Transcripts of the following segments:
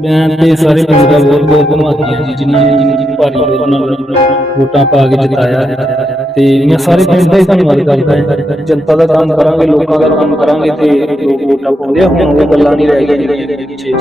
ਮੈਂ ਤੇ ਸਾਰੇ ਪਿੰਡ ਦਾ ਬਹੁਤ ਬਹੁਤ ਧੰਨਵਾਦੀ ਜੀ ਜਿਨ੍ਹਾਂ ਨੇ ਜਿੰਨੀ ਭਾਰੀ ਵੋਟ ਨਾਲ ਵੋਟਾਂ ਪਾ ਕੇ ਜਿਤਾਇਆ ਤੇ ਮੈਂ ਸਾਰੇ ਪਿੰਡ ਦਾ ਹੀ ਧੰਨਵਾਦ ਕਰਦਾ ਹਾਂ। ਜਨਤਾ ਦਾ ਕੰਮ ਕਰਾਂਗੇ ਲੋਕਾਂ ਦਾ ਕੰਮ ਕਰਾਂਗੇ ਤੇ ਲੋਕ ਵੋਟਾਂ ਪਾਉਂਦੇ ਆ। ਹੁਣ ਉਹ ਗੱਲਾਂ ਨਹੀਂ ਰਹਿ ਗਈਆਂ ਜਿਹੜੀਆਂ ਪਿੱਛੇ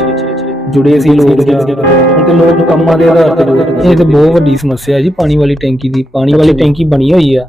ਜੁੜੇ ਸੀ ਲੋਕ ਤੇ ਲੋਕ ਕੰਮਾਂ ਦੇ ਆਧਾਰ ਤੇ ਇਹ ਤੇ ਬਹੁਤ ਵੱਡੀ ਸਮੱਸਿਆ ਹੈ ਜੀ ਪਾਣੀ ਵਾਲੀ ਟੈਂਕੀ ਦੀ। ਪਾਣੀ ਵਾਲੀ ਟੈਂਕੀ ਬਣੀ ਹੋਈ ਆ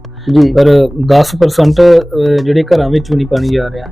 ਪਰ 10% ਅਹ, ਜਿਹੜੇ ਘਰਾਂ ਵਿੱਚ ਵੀ ਨਹੀਂ ਪਾਣੀ ਜਾ ਰਿਹਾ।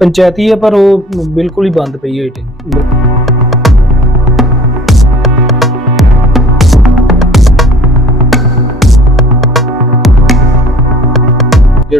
ਪੰਚਾਇਤੀ ਹੈ ਪਰ ਉਹ ਬਿਲਕੁਲ ਹੀ ਬੰਦ ਪਈ ਹੋਈ ਟੈਂਕੀ।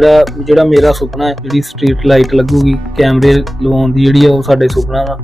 ਜਿਹੜਾ ਜਿਹੜਾ ਮੇਰਾ ਸੁਪਨਾ ਹੈ, ਜਿਹੜੀ ਸਟਰੀਟ ਲਾਈਟ ਲੱਗੂਗੀ, ਕੈਮਰੇ ਲਵਾਉਣ ਦੀ ਜਿਹੜੀ ਆ ਉਹ ਸਾਡੇ ਸੁਪਨਾ ਵਾ,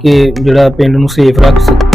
ਕਿ ਜਿਹੜਾ ਪਿੰਡ ਨੂੰ ਸੇਫ ਰੱਖ ਸਕੇ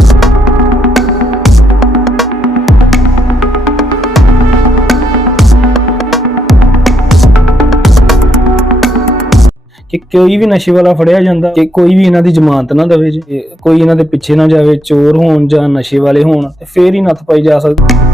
ਕਿ ਕੋਈ ਵੀ ਨਸ਼ੇ ਵਾਲਾ ਫੜਿਆ ਜਾਂਦਾ, ਕਿ ਕੋਈ ਵੀ ਇਹਨਾਂ ਦੀ ਜ਼ਮਾਨਤ ਨਾ ਦੇਵੇ ਜੀ, ਕੋਈ ਇਹਨਾਂ ਦੇ ਪਿੱਛੇ ਨਾ ਜਾਵੇ, ਚੋਰ ਹੋਣ ਜਾਂ ਨਸ਼ੇ ਵਾਲੇ ਹੋਣ, ਤੇ ਫੇਰ ਹੀ ਨੱਥ ਪਾਈ ਜਾ ਸਕਦੀ।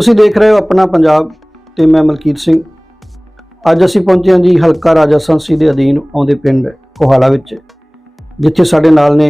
ਤੁਸੀਂ ਦੇਖ ਰਹੇ ਹੋ ਆਪਣਾ ਪੰਜਾਬ ਤੇ ਮੈਂ ਮਲਕੀਤ ਸਿੰਘ। ਅੱਜ ਅਸੀਂ ਪਹੁੰਚੇ ਹਾਂ ਜੀ ਹਲਕਾ ਰਾਜਾ ਸੰਸੀ ਦੇ ਅਧੀਨ ਆਉਂਦੇ ਪਿੰਡ ਕੋਹਾਲਾ ਵਿੱਚ ਜਿੱਥੇ ਸਾਡੇ ਨਾਲ ਨੇ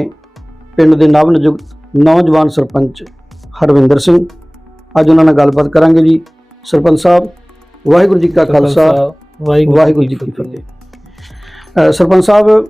ਪਿੰਡ ਦੇ ਨਵ ਨਿਯੁਕਤ ਨੌਜਵਾਨ ਸਰਪੰਚ ਹਰਵਿੰਦਰ ਸਿੰਘ। ਅੱਜ ਉਹਨਾਂ ਨਾਲ ਗੱਲਬਾਤ ਕਰਾਂਗੇ ਜੀ। ਸਰਪੰਚ ਸਾਹਿਬ ਵਾਹਿਗੁਰੂ ਜੀ ਕਾ ਖਾਲਸਾ ਵਾਹਿਗੁਰੂ ਜੀ ਕੀ ਫਤਿਹ। ਸਰਪੰਚ ਸਾਹਿਬ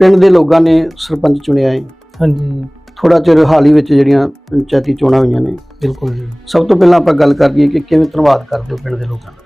ਪਿੰਡ ਦੇ ਲੋਕਾਂ ਨੇ ਸਰਪੰਚ ਚੁਣਿਆ ਹੈ। ਹਾਂਜੀ। ਥੋੜਾ ਚਿਰ ਹਾਲ ਹੀ ਵਿੱਚ ਜਿਹੜੀਆਂ ਪੰਚਾਇਤੀ ਚੋਣਾਂ ਹੋਈਆਂ ਨੇ ਬਿਲਕੁਲ ਜੀ। ਸਭ ਤੋਂ ਪਹਿਲਾਂ ਆਪਾਂ ਗੱਲ ਕਰੀਏ ਕਿ ਕਿਵੇਂ ਧੰਨਵਾਦ ਕਰਦੇ ਹੋ ਪਿੰਡ ਦੇ ਲੋਕਾਂ ਦਾ?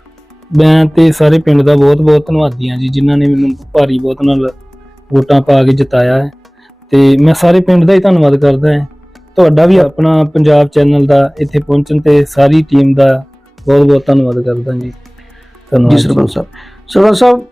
ਮੈਂ ਤੇ ਸਾਰੇ ਪਿੰਡ ਦਾ ਬਹੁਤ ਬਹੁਤ ਧੰਨਵਾਦੀ ਹਾਂ ਜੀ ਜਿਨ੍ਹਾਂ ਨੇ ਮੈਨੂੰ ਭਾਰੀ ਬਹੁਤ ਨਾਲ ਵੋਟਾਂ ਪਾ ਕੇ ਜਿਤਾਇਆ ਹੈ। ਤੇ ਮੈਂ ਸਾਰੇ ਪਿੰਡ ਦਾ ਹੀ ਧੰਨਵਾਦ ਕਰਦਾ ਹਾਂ। ਤੁਹਾਡਾ ਵੀ ਆਪਣਾ ਪੰਜਾਬ ਚੈਨਲ ਦਾ ਇੱਥੇ ਪਹੁੰਚਣ ਤੇ ਸਾਰੀ ਟੀਮ ਦਾ ਬਹੁਤ ਬਹੁਤ ਧੰਨਵਾਦ ਕਰਦਾ ਜੀ। ਧੰਨਵਾਦ ਜੀ ਸਰਪੰਚ ਸਾਹਿਬ। ਸਰਪੰਚ ਸਾਹਿਬ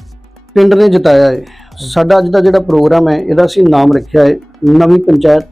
ਪਿੰਡ ਨੇ ਜਿਤਾਇਆ ਹੈ। ਸਾਡਾ ਅੱਜ ਦਾ ਜਿਹੜਾ ਪ੍ਰੋਗਰਾਮ ਹੈ ਇਹਦਾ ਅਸੀਂ ਨਾਮ ਰੱਖਿਆ ਹੈ ਨਵੀਂ ਪੰਚਾਇਤ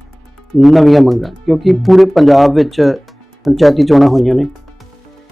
ਨਵੀਆਂ ਮੰਗਾਂ। ਕਿਉਂਕਿ ਪੂਰੇ ਪੰਜਾਬ ਵਿੱਚ ਪੰਚਾਇਤੀ ਚੋਣਾਂ ਹੋਈਆਂ ਨੇ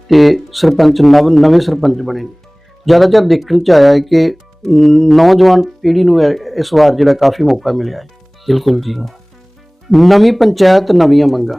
ਤੇ ਸਰਪੰਚ ਨਵ ਨਵੇਂ ਸਰਪੰਚ ਬਣੇ ਨੇ। ਜ਼ਿਆਦਾਤਰ ਦੇਖਣ ਚ ਆਇਆ ਹੈ ਕਿ ਨੌਜਵਾਨ ਪੀੜ੍ਹੀ ਨੂੰ ਇਸ ਵਾਰ ਜਿਹੜਾ ਕਾਫੀ ਮੌਕਾ ਮਿਲਿਆ ਹੈ। ਬਿਲਕੁਲ ਜੀ। ਨਵੀਂ ਪੰਚਾਇਤ ਨਵੀਆਂ ਮੰਗਾਂ।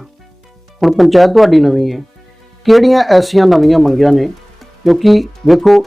ਹੁਣ ਪੰਚਾਇਤ ਤੁਹਾਡੀ ਨਵੀਂ ਹੈ। ਕਿਹੜੀਆਂ ਐਸੀਆਂ ਨਵੀਆਂ ਮੰਗੀਆਂ ਨੇ? ਕਿਉਂਕਿ ਵੇਖੋ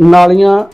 ਨਾਲੀਆਂ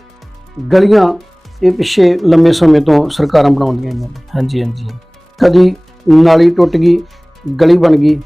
ਗਲੀਆਂ ਇਹ ਪਿੱਛੇ ਲੰਮੇ ਸਮੇਂ ਤੋਂ ਸਰਕਾਰਾਂ ਬਣਾਉਂਦੀਆਂ ਨੇ। ਹਾਂਜੀ ਹਾਂਜੀ। ਕਦੀ ਨਾਲੀ ਟੁੱਟ ਗਈ ਗਲੀ ਬਣ ਗਈ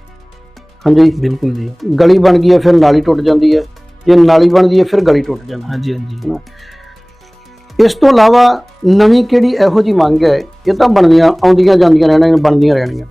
ਹਾਂਜੀ। ਬਿਲਕੁਲ ਜੀ। ਗਲੀ ਬਣ ਗਈ ਹੈ ਫਿਰ ਨਾਲੀ ਟੁੱਟ ਜਾਂਦੀ ਹੈ। ਜੇ ਨਾਲੀ ਬਣਦੀ ਹੈ ਫਿਰ ਗਲੀ ਟੁੱਟ ਜਾਂਦੀ ਹਾਂਜੀ ਹਾਂਜੀ। ਇਸ ਤੋਂ ਇਲਾਵਾ ਨਵੀਂ ਕਿਹੜੀ ਇਹੋ ਜੀ ਮੰਗ ਹੈ? ਇਹ ਤਾਂ ਬਣਦੀਆਂ ਆਉਂਦੀਆਂ ਜਾਂਦੀਆਂ ਰਹਿਣੀਆਂ ਬਣਦੀਆਂ ਰਹਿਣੀਆਂ।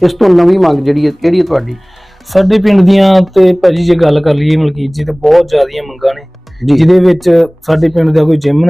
ਇਸ ਤੋਂ ਨਵੀਂ ਮੰਗ ਜਿਹੜੀ ਹੈ ਕਿਹੜੀ ਹੈ ਤੁਹਾਡੀ? ਸਾਡੇ ਪਿੰਡ ਦੀਆਂ ਤੇ ਭਾਜੀ ਜੇ ਗੱਲ ਕਰ ਲਈਏ ਮਲਕੀਤ ਜੀ ਤੇ ਬਹੁਤ ਜ਼ਿਆਦੀਆਂ ਮੰਗਾਂ ਨੇ। ਜਿਹਦੇ ਵਿੱਚ ਸਾਡੇ ਪਿੰਡ ਦਾ ਕੋਈ ਜਿਮ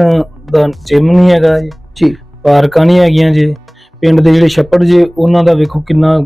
ਦਾ ਜਿਮ ਨਹੀਂ ਹੈਗਾ ਜੀ। ਪਾਰਕਾਂ ਨਹੀਂ ਹੈਗੀਆਂ ਜੀ। ਪਿੰਡ ਦੇ ਜਿਹੜੇ ਛੱਪੜ ਜੇ ਉਹਨਾਂ ਦਾ ਵੇਖੋ ਕਿੰਨਾ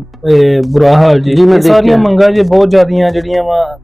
ਬੁਰਾ ਹਾਲ ਜੀ। ਇਹ ਸਾਰੀਆਂ। ਮੰਗਾਂ ਜੇ ਬਹੁਤ ਜ਼ਿਆਦੀਆਂ ਜਿਹੜੀਆਂ ਵਾ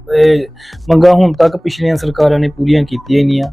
ਮੰਗਾਂ ਹੁਣ ਤੱਕ ਪਿਛਲੀਆਂ ਸਰਕਾਰਾਂ ਨੇ ਪੂਰੀਆਂ ਕੀਤੀਆਂ ਹੀ ਨਹੀਂ ਆ।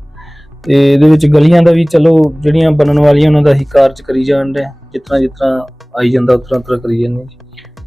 ਤੇ ਇਹਦੇ ਵਿੱਚ ਗਲੀਆਂ ਦਾ ਵੀ ਚਲੋ ਜਿਹੜੀਆਂ ਬਣਨ ਵਾਲੀਆਂ ਉਹਨਾਂ ਦਾ ਹੀ ਕਾਰਜ ਕਰੀ ਜਾਣ ਦੇ ਜਿਤਨਾ ਜਿਤਨਾ ਆਈ ਜਾਂਦਾ ਉਤਰਾ ਉਤਰਾ ਕਰੀ ਜਾਂਦੇ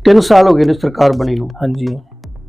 3 ਸਾਲ ਹੋ ਗਏ ਨੇ ਸਰਕਾਰ ਬਣੀ ਨੂੰ। ਹਾਂਜੀ।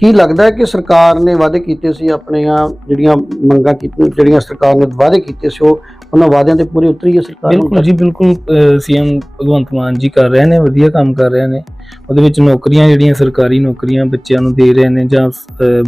ਕੀ ਲੱਗਦਾ ਹੈ ਕਿ ਸਰਕਾਰ ਨੇ ਵਾਅਦੇ ਕੀਤੇ ਸੀ ਆਪਣੀਆਂ ਜਿਹੜੀਆਂ ਮੰਗਾਂ ਕੀਤੀਆਂ ਜਿਹੜੀਆਂ ਸਰਕਾਰ ਨੇ ਵਾਅਦੇ ਕੀਤੇ ਸੀ ਉਹ ਉਹਨਾਂ ਵਾਅਦਿਆਂ ਤੇ ਪੂਰੀ ਉਤਰੀ ਹੈ ਸਰਕਾਰ? ਬਿਲਕੁਲ ਜੀ ਬਿਲਕੁਲ ਸੀਐਮ ਭਗਵੰਤ ਮਾਨ ਜੀ ਕਰ ਰਹੇ ਨੇ ਵਧੀਆ ਕੰਮ ਕਰ ਰਹੇ ਨੇ। ਉਹਦੇ ਵਿੱਚ ਨੌਕਰੀਆਂ ਜਿਹੜੀਆਂ ਸਰਕਾਰੀ ਨੌਕਰੀਆਂ ਬੱਚਿਆਂ ਨੂੰ ਦੇ ਰਹੇ ਨੇ ਜਾਂ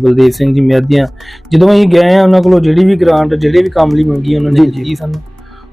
ਬਲਦੇਵ ਸਿੰਘ ਜੀ ਮਿਆਦੀਆਂ ਜਦੋਂ ਅਸੀਂ ਗਏ ਆ ਉਹਨਾਂ ਕੋਲੋਂ ਜਿਹੜੀ ਵੀ ਗ੍ਰਾਂਟ ਜਿਹੜੇ ਵੀ ਕੰਮ ਲਈ ਮੰਗੀ ਉਹਨਾਂ ਨੇ। ਦਿੱਤੀ ਸਾਨੂੰ।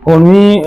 ਹੁਣ ਵੀ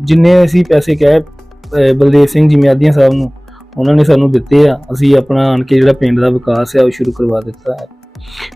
ਜਿੰਨੇ ਅਸੀਂ ਪੈਸੇ ਕਹੇ ਬਲਦੇਵ ਸਿੰਘ ਜੀ ਮਿਆਦੀਆਂ ਸਾਹਿਬ ਨੂੰ ਉਹਨਾਂ ਨੇ ਸਾਨੂੰ ਦਿੱਤੇ ਆ। ਅਸੀਂ ਆਪਣਾ ਆਣ ਕੇ ਜਿਹੜਾ ਪਿੰਡ ਦਾ ਵਿਕਾਸ ਹੈ ਉਹ ਸ਼ੁਰੂ ਕਰਵਾ ਦਿੱਤਾ ਹੈ।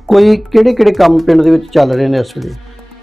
ਕੋਈ ਕਿਹੜੇ ਕਿਹੜੇ ਕੰਮ ਪਿੰਡ ਦੇ ਵਿੱਚ ਚੱਲ ਰਹੇ ਨੇ ਇਸ ਵੇਲੇ?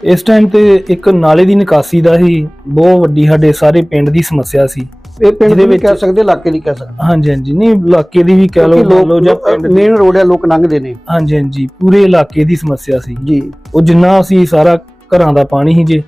ਇਸ ਟਾਈਮ ਤੇ ਇੱਕ ਨਾਲੇ ਦੀ ਨਿਕਾਸੀ ਦਾ ਹੀ ਬਹੁਤ ਵੱਡੀ ਸਾਡੇ ਸਾਰੇ ਪਿੰਡ ਦੀ ਸਮੱਸਿਆ ਸੀ। ਇਹ ਪਿੰਡ ਦੇ ਵਿੱਚ ਕਹਿ ਸਕਦੇ ਇਲਾਕੇ ਦੀ ਕਹਿ ਸਕਦੇ। ਹਾਂਜੀ ਹਾਂਜੀ। ਨਹੀਂ ਇਲਾਕੇ ਦੀ ਵੀ ਕਹਿ ਲਓ ਲਓ ਜਾਂ ਪਿੰਡ ਮੇਨ ਰੋਡ ਹੈ ਲੋਕ ਲੰਘਦੇ ਨੇ। ਹਾਂਜੀ ਹਾਂਜੀ। ਪੂਰੇ ਇਲਾਕੇ ਦੀ ਸਮੱਸਿਆ ਸੀ। ਜੀ। ਉਹ ਜਿੰਨਾ ਅਸੀਂ ਸਾਰਾ ਘਰਾਂ ਦਾ ਪਾਣੀ ਸੀ ਜੇ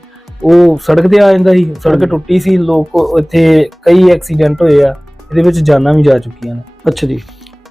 ਉਹ ਸੜਕ ਤੇ ਆ ਜਾਂਦਾ ਸੀ। ਸੜਕ। ਟੁੱਟੀ ਸੀ ਲੋਕ ਇੱਥੇ ਕਈ ਐਕਸੀਡੈਂਟ ਹੋਏ ਆ। ਇਹਦੇ ਵਿੱਚ ਜਾਨਾਂ ਵੀ ਜਾ ਚੁੱਕੀਆਂ ਨੇ। ਅੱਛਾ ਜੀ।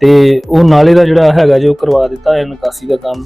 ਤੇ ਉਹ ਨਾਲੇ ਦਾ ਜਿਹੜਾ ਹੈਗਾ ਜੋ ਕਰਵਾ ਦਿੱਤਾ ਹੈ ਨਿਕਾਸੀ ਦਾ ਕੰਮ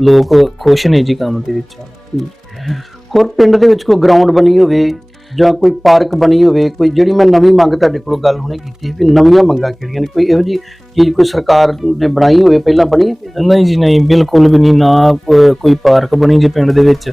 ਲੋਕ ਖੁਸ਼ ਨੇ ਜੀ ਕੰਮ ਦੇ ਵਿੱਚ। ਹੋਰ ਪਿੰਡ ਦੇ ਵਿੱਚ ਕੋਈ ਗਰਾਊਂਡ ਬਣੀ ਹੋਵੇ ਜਾਂ ਕੋਈ ਪਾਰਕ ਬਣੀ ਹੋਵੇ ਕੋਈ ਜਿਹੜੀ ਮੈਂ ਨਵੀਂ ਮੰਗ ਤੁਹਾਡੇ ਕੋਲੋਂ ਗੱਲ ਹੁਣੇ ਕੀਤੀ ਵੀ ਨਵੀਆਂ ਮੰਗਾਂ ਕਿਹੜੀਆਂ ਨੇ ਕੋਈ ਇਹੋ ਜੀ ਚੀਜ਼ ਕੋਈ ਸਰਕਾਰ ਨੇ ਬਣਾਈ ਹੋਵੇ ਪਹਿਲਾਂ ਬਣੀ ਹੈ? ਨਹੀਂ ਜੀ ਨਹੀਂ ਬਿਲਕੁਲ ਵੀ ਨਹੀਂ ਨਾ ਕੋਈ ਪਾਰਕ ਬਣੀ ਜੇ ਪਿੰਡ ਦੇ ਵਿੱਚ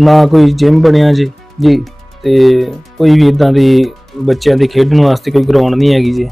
ਨਾ ਕੋਈ ਜਿਮ ਬਣਿਆ ਜੀ। ਜੀ। ਤੇ ਕੋਈ ਵੀ ਇਦਾਂ ਦੀ ਬੱਚਿਆਂ ਦੇ ਖੇਡਣ ਵਾਸਤੇ ਕੋਈ ਗਰਾਊਂਡ ਨਹੀਂ ਹੈਗੀ ਜੀ।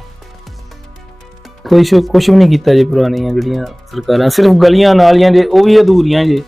ਕੋਈ ਕੁਝ ਵੀ ਨਹੀਂ ਕੀਤਾ ਜੀ ਪੁਰਾਣੀਆਂ ਜਿਹੜੀਆਂ ਸਰਕਾਰਾਂ। ਸਿਰਫ ਗਲੀਆਂ ਨਾਲੀਆਂ ਜੇ ਉਹ ਵੀ ਅਧੂਰੀਆਂ ਜੇ।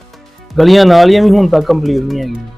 ਗਲੀਆਂ ਨਾਲੀਆਂ ਵੀ ਹੁਣ ਤੱਕ ਕੰਪਲੀਟ ਨਹੀਂ ਹੈਗੀਆਂ।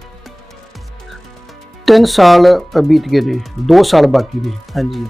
3 ਸਾਲ ਬੀਤ ਗਏ ਨੇ 2 ਸਾਲ ਬਾਕੀ ਨੇ। ਹਾਂਜੀ।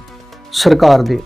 ਸਰਕਾਰ ਦੇ।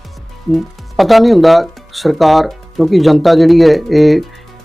ਪਤਾ ਨਹੀਂ ਹੁੰਦਾ ਸਰਕਾਰ ਕਿਉਂਕਿ ਜਨਤਾ ਜਿਹੜੀ ਹੈ ਇਹ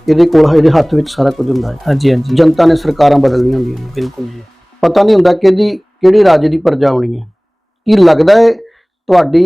ਇਹਦੇ ਕੋਲ ਇਹਦੇ ਹੱਥ ਵਿੱਚ ਸਾਰਾ ਕੁਝ ਹੁੰਦਾ ਹੈ। ਹਾਂਜੀ ਹਾਂਜੀ। ਜਨਤਾ ਨੇ ਸਰਕਾਰਾਂ ਬਦਲਣੀਆਂ ਹੁੰਦੀਆਂ ਨੇ। ਬਿਲਕੁਲ ਜੀ। ਪਤਾ ਨਹੀਂ ਹੁੰਦਾ ਕਿ ਇਹਦੀ ਕਿਹੜੀ ਰਾਜ ਦੀ ਪ੍ਰਜਾ ਆਉਣੀ ਹੈ। ਕੀ ਲੱਗਦਾ ਹੈ ਤੁਹਾਡੀ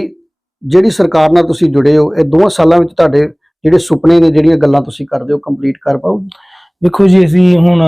ਜਿਹੜੀ ਸਰਕਾਰ ਨਾਲ ਤੁਸੀਂ ਜੁੜੇ ਹੋ ਇਹ ਦੋਵਾਂ ਸਾਲਾਂ ਵਿੱਚ ਤੁਹਾਡੇ ਜਿਹੜੇ ਸੁਪਨੇ ਨੇ ਜਿਹੜੀਆਂ ਗੱਲਾਂ ਤੁਸੀਂ ਕਰਦੇ ਹੋ ਕੰਪਲੀਟ ਕਰ ਪਾਓਗੇ? ਵੇਖੋ ਜੀ ਅਸੀਂ ਹੁਣ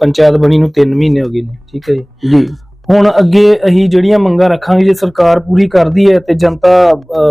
ਪੰਚਾਇਤ ਬਣੀ ਨੂੰ 3 ਮਹੀਨੇ ਹੋ ਗਏ ਨੇ ਠੀਕ ਹੈ ਜੀ। ਜੀ। ਹੁਣ ਅੱਗੇ ਅਸੀਂ ਜਿਹੜੀਆਂ ਮੰਗਾਂ ਰੱਖਾਂਗੇ ਜੇ ਸਰਕਾਰ ਪੂਰੀ ਕਰਦੀ ਹੈ ਤੇ ਜਨਤਾ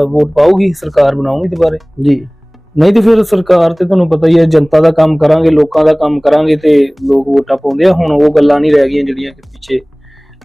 ਵੋਟ ਪਾਊਗੀ ਸਰਕਾਰ ਬਣਾਊਗੀ ਦੁਬਾਰੇ। ਜੀ। ਨਹੀਂ ਤੇ ਫਿਰ ਸਰਕਾਰ ਤੇ ਤੁਹਾਨੂੰ ਪਤਾ ਹੀ ਹੈ ਜਨਤਾ ਦਾ ਕੰਮ ਕਰਾਂਗੇ ਲੋਕਾਂ ਦਾ ਕੰਮ ਕਰਾਂਗੇ ਤੇ ਲੋਕ ਵੋਟਾਂ ਪਾਉਂਦੇ ਆ। ਹੁਣ ਉਹ ਗੱਲਾਂ ਨਹੀਂ ਰਹਿ ਗਈਆਂ ਜਿਹੜੀਆਂ ਕਿ ਪਿੱਛੇ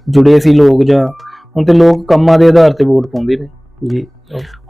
ਜੁੜੇ ਸੀ ਲੋਕ ਜਾਂ ਹੁਣ ਤੇ ਲੋਕ ਕੰਮਾਂ ਦੇ ਆਧਾਰ ਤੇ ਵੋਟ ਪਾਉਂਦੇ ਨੇ। ਜੀ।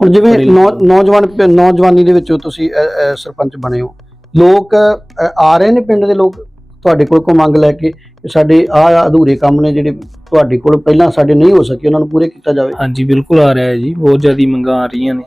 ਹੁਣ ਜਿਵੇਂ ਨੌ- ਨੌਜਵਾਨ ਪ- ਨੌਜਵਾਨੀ ਦੇ ਵਿੱਚੋਂ ਤੁਸੀਂ ਅ, ਅ, ਸਰਪੰਚ ਬਣੇ ਹੋ। ਲੋਕ ਅ, ਆ ਰਹੇ ਨੇ ਪਿੰਡ ਦੇ ਲੋਕ? ਤੁਹਾਡੇ ਕੋਲ ਕੋ ਮੰਗ ਲੈ ਕੇ ਕਿ ਸਾਡੇ ਆ ਅਧੂਰੇ ਕੰਮ ਨੇ ਜਿਹੜੇ ਤੁਹਾਡੇ ਕੋਲ ਪਹਿਲਾਂ ਸਾਡੇ ਨਹੀਂ ਹੋ ਸਕੇ ਉਹਨਾਂ ਨੂੰ ਪੂਰੇ ਕੀਤਾ ਜਾਵੇ? ਹਾਂਜੀ ਬਿਲਕੁਲ ਆ ਰਿਹਾ ਹੈ ਜੀ। ਬਹੁਤ ਜ਼ਿਆਦੀ ਮੰਗਾਂ ਆ ਰਹੀਆਂ ਨੇ।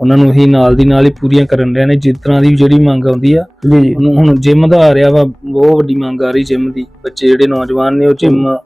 ਉਹਨਾਂ ਨੂੰ ਅਸੀਂ ਨਾਲ ਦੀ ਨਾਲ ਹੀ ਪੂਰੀਆਂ ਕਰਨ ਰਹੇ ਨੇ। ਜਿਸ ਤਰ੍ਹਾਂ ਦੀ ਜਿਹੜੀ ਮੰਗ ਆਉਂਦੀ ਆ ਜੀ ਜੀ। ਹੁਣ ਹੁਣ ਜਿਮ ਦਾ ਆ ਰਿਹਾ ਵਾ। ਬਹੁਤ ਵੱਡੀ ਮੰਗ ਆ ਰਹੀ ਜਿਮ ਦੀ। ਬੱਚੇ ਜਿਹੜੇ ਨੌਜਵਾਨ ਨੇ ਉਹ ਜਿਮ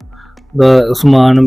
ਦਾ ਸਮਾਨ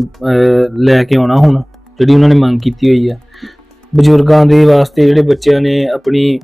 ਲੈ ਕੇ ਆਉਣਾ ਹੁਣ ਜਿਹੜੀ ਉਹਨਾਂ ਨੇ ਮੰਗ ਕੀਤੀ ਹੋਈ ਆ। ਬਜ਼ੁਰਗਾਂ ਦੇ ਵਾਸਤੇ ਜਿਹੜੇ ਬੱਚਿਆਂ ਨੇ ਆਪਣੀ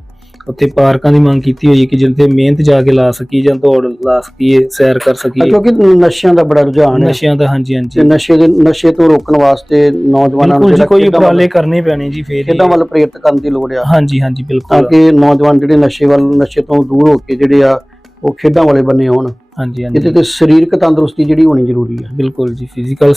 ਉੱਥੇ ਪਾਰਕਾਂ ਦੀ ਮੰਗ ਕੀਤੀ ਹੋਈ ਹੈ ਕਿ ਜਿੱਥੇ ਮਿਹਨਤ ਜਾ ਕੇ ਲਾ ਸਕੀ ਜਾਂ ਦੌੜ ਲਾ ਸਕੀਏ ਸੈਰ ਕਰ ਸਕੀਏ। ਕਿਉਂਕਿ ਨਸ਼ਿਆਂ ਦਾ ਬੜਾ ਰੁਝਾਨ ਹੈ। ਨਸ਼ਿਆਂ ਦਾ ਹਾਂਜੀ ਤੇ ਹਾਂਜੀ ਨਸ਼ੇ ਦੇ ਨਸ਼ੇ ਤੋਂ ਰੋਕਣ ਵਾਸਤੇ ਨੌਜਵਾਨਾਂ ਨੂੰ ਜਿਹੜਾ ਕੋਈ ਉਪਰਾਲੇ ਕਰਨੇ ਪੈਣੇ ਜੀ ਫੇਰ। ਖੇਡਾਂ ਵੱਲ ਪ੍ਰੇਰਿਤ ਕਰਨ ਦੀ ਲੋੜ ਆ। ਹਾਂਜੀ ਹਾਂਜੀ ਤਾਂ ਬਿਲਕੁਲ ਕਿ ਨੌਜਵਾਨ ਜਿਹੜੇ ਨਸ਼ੇ ਵੱਲ ਨਸ਼ੇ ਤੋਂ ਦੂਰ ਹੋ ਕੇ ਜਿਹੜੇ ਆ ਉਹ ਖੇਡਾਂ ਵਾਲੇ ਬੰਨੇ ਆਉਣ ਹਾਂਜੀ ਇਹਦੇ ਹਾਂਜੀ ਤੇ ਸਰੀਰਕ ਤੰਦਰੁਸਤੀ ਜਿਹੜੀ ਹੋਣੀ ਜ਼ਰੂਰੀ ਆ। ਬਿਲਕੁਲ ਜੀ ਫਿਜ਼ੀਕਲ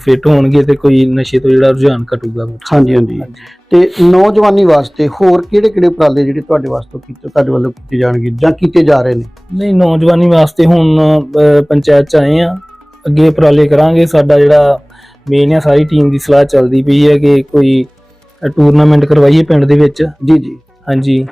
ਫਿਟ ਹੋਣਗੇ ਤੇ ਕੋਈ ਨਸ਼ੇ ਤੋਂ ਜਿਹੜਾ ਰੁਝਾਨ ਘਟੂਗਾ ਹਾਂਜੀ ਹਾਂਜੀ। ਤੇ ਨੌਜਵਾਨੀ ਵਾਸਤੇ ਹੋਰ ਕਿਹੜੇ ਕਿਹੜੇ ਉਪਰਾਲੇ ਜਿਹੜੇ ਤੁਹਾਡੇ ਵਾਸਤੇ ਕੀਤੇ ਤੁਹਾਡੇ ਵੱਲੋਂ ਕੀਤੇ ਜਾਣਗੇ ਜਾਂ ਕੀਤੇ ਜਾ ਰਹੇ ਨੇ? ਨਹੀਂ ਨੌਜਵਾਨੀ ਵਾਸਤੇ ਹੁਣ ਪੰਚਾਇਤ ਚ ਆਏ ਆ। ਅੱਗੇ ਉਪਰਾਲੇ ਕਰਾਂਗੇ। ਸਾਡਾ ਜਿਹੜਾ ਮੇਨ ਆ ਸਾਰੀ ਟੀਮ ਦੀ ਸਲਾਹ ਚੱਲਦੀ ਪਈ ਹੈ ਕਿ ਕੋਈ ਟੂਰਨਾਮੈਂਟ ਕਰਵਾਈਏ ਪਿੰਡ ਦੇ ਵਿੱਚ। ਜੀ ਜੀ। ਹਾਂਜੀ।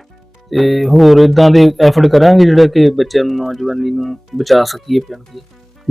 ਤੇ ਹੋਰ ਇਦਾਂ ਦੇ ਐਫਰਟ ਕਰਾਂਗੇ ਜਿਹੜਾ ਕਿ ਬੱਚਿਆਂ ਨੂੰ ਨੌਜਵਾਨੀ ਨੂੰ ਬਚਾ ਸਕੀਏ ਪਿੰਡ ਦੀ?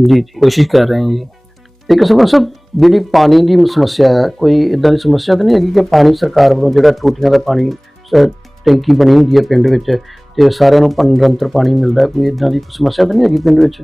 ਜੀ ਜੀ। ਕੋਸ਼ਿਸ਼ ਕਰ ਰਹੇ ਹਾਂ ਜੀ। ਇੱਕ ਸਭ ਸਭ ਜਿਹੜੀ ਪਾਣੀ ਦੀ ਸਮੱਸਿਆ ਹੈ ਕੋਈ ਇਦਾਂ ਦੀ ਸਮੱਸਿਆ ਤਾਂ ਨਹੀਂ ਹੈਗੀ ਕਿ ਪਾਣੀ ਸਰਕਾਰ ਵੱਲੋਂ ਜਿਹੜਾ ਟੂਟੀਆਂ ਦਾ ਪਾਣੀ ਟੈਂਕੀ ਬਣੀ ਹੁੰਦੀ ਹੈ ਪਿੰਡ ਵਿੱਚ ਤੇ ਸਾਰਿਆਂ ਨੂੰ ਨਿਰੰਤਰ ਪਾਣੀ ਮਿਲਦਾ ਕੋਈ ਇਦਾਂ ਦੀ ਸਮੱਸਿਆ ਤਾਂ ਨਹੀਂ ਹੈਗੀ ਪਿੰਡ ਵਿੱਚ?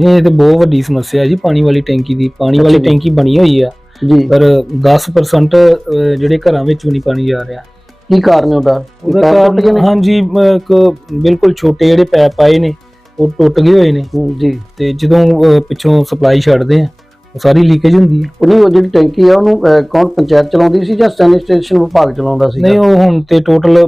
ਇਹ ਤੇ ਬਹੁਤ ਵੱਡੀ ਸਮੱਸਿਆ ਹੈ ਜੀ ਪਾਣੀ ਵਾਲੀ ਟੈਂਕੀ ਦੀ। ਪਾਣੀ ਵਾਲੀ। ਟੈਂਕੀ ਬਣੀ ਹੋਈ ਆ ਜੀ। ਪਰ 10% ਅਹ, ਜਿਹੜੇ ਘਰਾਂ ਵਿੱਚ ਵੀ ਨਹੀਂ ਪਾਣੀ ਜਾ ਰਿਹਾ। ਕੀ ਕਾਰਨ ਹੈ ਉਹਦਾ? ਕਾਰਨ ਹਾਂਜੀ ਇੱਕ ਬਿਲਕੁਲ ਛੋਟੇ ਜਿਹੜੇ ਪੈਪ ਆਏ ਨੇ ਉਹ ਟੁੱਟ ਗਏ ਹੋਏ ਨੇ। ਜੀ। ਤੇ ਜਦੋਂ ਪਿੱਛੋਂ ਸਪਲਾਈ ਛੱਡਦੇ ਆ ਉਹ ਸਾਰੀ ਲੀਕੇਜ ਹੁੰਦੀ ਹੈ ਉਹ ਨਹੀਂ ਉਹ ਜਿਹੜੀ ਟੈਂਕੀ ਆ ਉਹਨੂੰ ਕੌਣ ਪੰਚਾਇਤ ਚਲਾਉਂਦੀ ਸੀ ਜਾਂ ਸੈਨੀਟੇਸ਼ਨ ਵਿਭਾਗ ਚਲਾਉਂਦਾ ਸੀ ਨਹੀਂ ਉਹ ਹੁਣ ਤੇ ਟੋਟਲ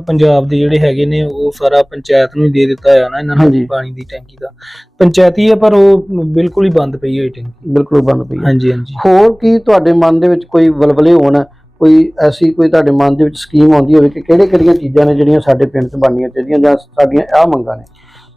ਪੰਜਾਬ ਦੇ ਜਿਹੜੇ ਹੈਗੇ ਨੇ ਉਹ ਸਾਰਾ ਪੰਚਾਇਤ ਨੂੰ ਦੇ ਦਿੱਤਾ ਹੋਇਆ ਨਾ ਇਹਨਾਂ। ਨੂੰ ਪਾਣੀ ਦੀ ਟੈਂਕੀ ਦਾ। ਪੰਚਾਇਤੀ ਹੈ ਪਰ ਉਹ ਬਿਲਕੁਲ ਹੀ ਬੰਦ ਪਈ ਹੋਈ ਟੈਂਕੀ। ਬਿਲਕੁਲ ਬੰਦ ਪਈ ਹਾਂਜੀ ਹਾਂਜੀ। ਹੋਰ ਕੀ ਤੁਹਾਡੇ ਮਨ ਦੇ ਵਿੱਚ ਕੋਈ ਵਲਵਲੇ ਹੋਣ ਕੋਈ ਐਸੀ ਕੋਈ ਤੁਹਾਡੇ ਮਨ ਦੇ ਵਿੱਚ ਸਕੀਮ ਆਉਂਦੀ ਹੋਵੇ ਕਿ ਕਿਹੜੇ ਕਿਹੜੀਆਂ ਚੀਜ਼ਾਂ ਨੇ ਜਿਹੜੀਆਂ ਸਾਡੇ ਪਿੰਡ 'ਚ ਬਣਨੀਆਂ ਚਾਹੀਦੀਆਂ ਜਾਂ ਸਾਡੀਆਂ ਆਹ ਮੰਗਾਂ ਨੇ?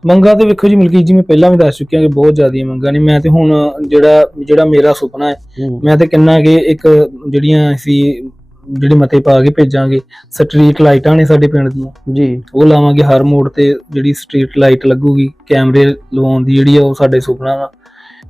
ਮੰਗਾਂ ਤੇ ਵੇਖੋ ਜੀ ਮਲਕੀਤ ਜੀ ਮੈਂ ਪਹਿਲਾਂ ਵੀ ਦੱਸ ਚੁੱਕਿਆ ਕਿ ਬਹੁਤ ਜ਼ਿਆਦੀਆਂ ਮੰਗਾਂ ਨੇ। ਮੈਂ ਤੇ ਹੁਣ ਜਿਹੜਾ ਜਿਹੜਾ ਮੇਰਾ ਸੁਪਨਾ ਹੈ ਮੈਂ ਤੇ ਕਹਿੰਨਾ ਕਿ ਇੱਕ ਜਿਹੜੀਆਂ ਅਸੀਂ ਜਿਹੜੇ ਮਤੇ ਪਾ ਕੇ ਭੇਜਾਂਗੇ ਸਟਰੀਟ ਲਾਈਟਾਂ ਨੇ ਸਾਡੇ ਪਿੰਡ ਦੀਆਂ। ਜੀ। ਉਹ ਲਾਵਾਂਗੇ ਹਰ ਮੋੜ ਤੇ ਜਿਹੜੀ ਸਟਰੀਟ ਲਾਈਟ ਲੱਗੂਗੀ ਕੈਮਰੇ ਲਵਾਉਣ ਦੀ ਜਿਹੜੀ ਆ ਉਹ ਸਾਡੇ ਸੁਪਨਾ ਵਾ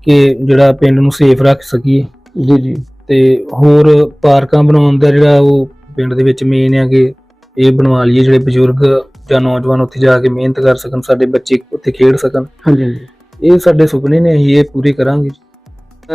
ਕਿ ਜਿਹੜਾ ਪਿੰਡ ਨੂੰ ਸੇਫ ਰੱਖ ਸਕੀਏ। ਜੀ ਜੀ। ਤੇ ਹੋਰ ਪਾਰਕਾਂ ਬਣਾਉਣ ਦਾ ਜਿਹੜਾ ਉਹ ਪਿੰਡ ਦੇ ਵਿੱਚ ਮੇਨ ਆ ਕਿ ਇਹ ਬਣਵਾ ਲਈਏ ਜਿਹੜੇ ਬਜ਼ੁਰਗ ਜਾਂ ਨੌਜਵਾਨ ਉੱਥੇ ਜਾ ਕੇ ਮਿਹਨਤ ਕਰ ਸਕਣ ਸਾਡੇ ਬੱਚੇ ਉੱਥੇ ਖੇਡ ਸਕਣ। ਹਾਂਜੀ ਹਾਂਜੀ। ਇਹ ਸਾਡੇ ਸੁਪਨੇ ਨੇ ਅਸੀਂ ਇਹ ਪੂਰੇ ਕਰਾਂਗੇ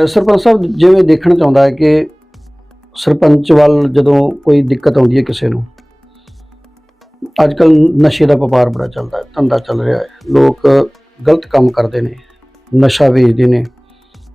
ਸਰਪੰਚ ਸਾਹਿਬ ਜਿਵੇਂ ਦੇਖਣ ਚ ਆਉਂਦਾ ਹੈ ਕਿ ਸਰਪੰਚ ਵੱਲ ਜਦੋਂ ਕੋਈ ਦਿੱਕਤ ਆਉਂਦੀ ਹੈ ਕਿਸੇ ਨੂੰ ਅੱਜ ਕੱਲ ਨਸ਼ੇ ਦਾ ਵਪਾਰ ਬੜਾ ਚੱਲਦਾ ਹੈ ਧੰਦਾ ਚੱਲ ਰਿਹਾ ਹੈ। ਲੋਕ ਗਲਤ ਕੰਮ ਕਰਦੇ ਨੇ ਨਸ਼ਾ ਵੇਚਦੇ ਨੇ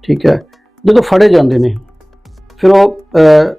ਠੀਕ ਹੈ। ਜਦੋਂ ਫੜੇ ਜਾਂਦੇ ਨੇ ਫਿਰ ਉਹ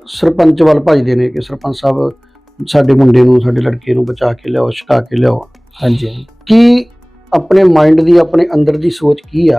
ਸਰਪੰਚ ਵੱਲ ਭਜਦੇ ਨੇ ਕਿ ਸਰਪੰਚ ਸਾਹਿਬ ਸਾਡੇ ਮੁੰਡੇ ਨੂੰ ਸਾਡੇ ਲੜਕੇ ਨੂੰ ਬਚਾ ਕੇ ਲਿਆਓ ਛੁਡਾ ਕੇ ਲਿਆਓ। ਹਾਂਜੀ ਕੀ ਆਪਣੇ ਮਾਈਂਡ ਦੀ ਆਪਣੇ ਅੰਦਰ ਦੀ ਸੋਚ ਕੀ ਆ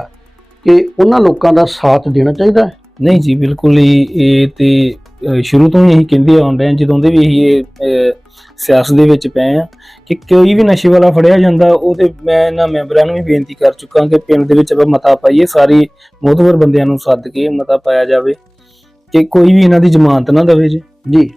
ਕਿ ਉਹਨਾਂ ਲੋਕਾਂ ਦਾ ਸਾਥ ਦੇਣਾ ਚਾਹੀਦਾ ਹੈ? ਨਹੀਂ ਜੀ ਬਿਲਕੁਲ ਹੀ ਇਹ ਤੇ ਸ਼ੁਰੂ ਤੋਂ ਹੀ ਇਹੀ ਕਹਿੰਦੇ ਆਉਣ ਰਹੇ ਜਦੋਂ ਦੇ ਵੀ ਇਹੀ ਸਿਆਸਤ ਦੇ ਵਿੱਚ ਪਏ ਆ ਕਿ ਕੋਈ ਵੀ ਨਸ਼ੇ ਵਾਲਾ ਫੜਿਆ ਜਾਂਦਾ ਉਹ ਤੇ ਮੈਂ ਇਹਨਾਂ ਮੈਂਬਰਾਂ ਨੂੰ ਵੀ ਬੇਨਤੀ ਕਰ ਚੁੱਕਾ ਕਿ ਪਿੰਡ ਦੇ ਵਿੱਚ ਆਪਾਂ ਮਤਾ ਪਾਈਏ ਸਾਰੀ ਮੋਹਤਵਰ ਬੰਦਿਆਂ ਨੂੰ ਸੱਦ ਕੇ ਮਤਾ ਪਾਇਆ ਜਾਵੇ। ਕਿ ਕੋਈ ਵੀ ਇਹਨਾਂ ਦੀ ਜ਼ਮਾਨਤ ਨਾ ਦੇਵੇ ਜੀ। ਜੀ।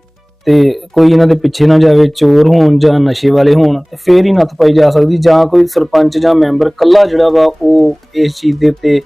ਤੇ ਕੋਈ ਇਹਨਾਂ ਦੇ ਪਿੱਛੇ ਨਾ ਜਾਵੇ ਚੋਰ ਹੋਣ ਜਾਂ ਨਸ਼ੇ ਵਾਲੇ ਹੋਣ ਤੇ ਫੇਰ ਹੀ ਨੱਥ ਪਾਈ ਜਾ ਸਕਦੀ ਜਾਂ ਕੋਈ ਸਰਪੰਚ ਜਾਂ ਮੈਂਬਰ ਕੱਲਾ ਜਿਹੜਾ ਵਾ ਉਹ ਇਸ ਚੀਜ਼ ਦੇ ਉੱਤੇ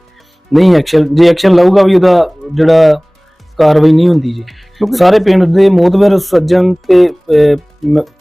ਨਹੀਂ ਐਕਸ਼ਨ ਜੇ ਐਕਸ਼ਨ ਲਊਗਾ ਵੀ ਉਹਦਾ ਜਿਹੜਾ ਕਾਰਵਾਈ ਨਹੀਂ ਹੁੰਦੀ ਜੀ। ਕਿਉਂਕਿ ਸਾਰੇ ਪਿੰਡ ਦੇ ਮੋਤਬਰ ਸੱਜਣ ਤੇ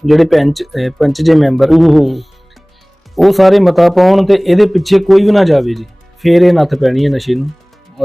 ਜਿਹੜੇ ਪੰਚ ਪੰਚ ਜੇ ਮੈਂਬਰ ਉਹ ਸਾਰੇ ਮਤਾ ਪਾਉਣ ਤੇ ਇਹਦੇ ਪਿੱਛੇ ਕੋਈ ਵੀ ਨਾ ਜਾਵੇ ਜੀ। ਫੇਰ ਇਹ ਨੱਥ ਪੈਣੀ ਹੈ ਨਸ਼ੇ ਨੂੰ।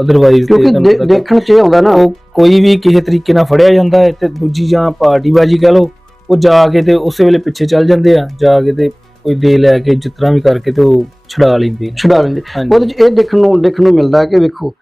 ਅਦਰਵਾਈਜ਼ ਕਿਉਂਕਿ ਦੇਖਣ ਚ ਇਹ ਆਉਂਦਾ ਨਾ। ਉਹ ਕੋਈ ਵੀ ਕਿਸੇ ਤਰੀਕੇ ਨਾਲ ਫੜਿਆ ਜਾਂਦਾ ਹੈ ਤੇ ਦੂਜੀ ਜਾਂ ਪਾਰਟੀਬਾਜੀ ਕਹ ਲਓ ਉਹ ਜਾ ਕੇ ਤੇ ਉਸੇ ਵੇਲੇ ਪਿੱਛੇ ਚੱਲ ਜਾਂਦੇ ਆ ਜਾ ਕੇ ਤੇ ਕੋਈ ਦੇ ਲੈ ਕੇ ਤਰ੍ਹਾਂ ਵੀ ਕਰਕੇ ਤੇ ਉਹ ਛੁਡਾ ਲੈਂਦੇ ਛੁਡਾ ਲੈਂਦੇ। ਉਹਦੇ ਚ ਇਹ ਦੇਖਣ ਨੂੰ ਦੇਖਣ ਨੂੰ ਮਿਲਦਾ ਕਿ ਵੇਖੋ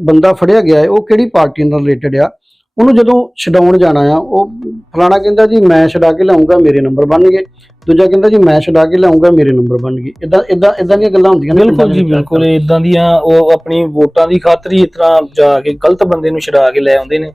ਬੰਦਾ ਫੜਿਆ ਗਿਆ ਹੈ ਉਹ ਕਿਹੜੀ ਪਾਰਟੀ ਨਾਲ ਰਿਲੇਟਡ ਆ? ਉਹਨੂੰ ਜਦੋਂ ਛਡਾਉਣ ਜਾਣਾ ਆ ਉਹ ਫਲਾਣਾ ਕਹਿੰਦਾ ਜੀ ਮੈਂ ਛਡਾ ਕੇ ਲਿਆਉਂਗਾ ਮੇਰੇ ਨੰਬਰ ਬਣਨਗੇ ਦੂਜਾ ਕਹਿੰਦਾ ਜੀ ਮੈਂ ਛਡਾ ਕੇ ਲਿਆਉਂਗਾ ਮੇਰੇ ਨੰਬਰ ਬਣਨਗੇ ਇਦਾਂ ਇਦਾਂ ਇਦਾਂ ਦੀਆਂ ਗੱਲਾਂ ਹੁੰਦੀਆਂ ਨੇ ਬਿਲਕੁਲ ਜੀ। ਬਿਲਕੁਲ। ਇਦਾਂ ਦੀਆਂ ਉਹ ਆਪਣੀ ਵੋਟਾਂ ਦੀ ਖਾਤਰ ਹੀ ਤਰ੍ਹਾਂ ਜਾ ਕੇ ਗਲਤ ਬੰਦੇ ਨੂੰ ਛਡਾ ਕੇ ਲੈ ਆਉਂਦੇ ਨੇ।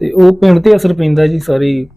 ਤੇ ਉਹ ਪਿੰਡ ਤੇ ਅਸਰ ਪੈਂਦਾ ਜੀ ਸਾਰੀ।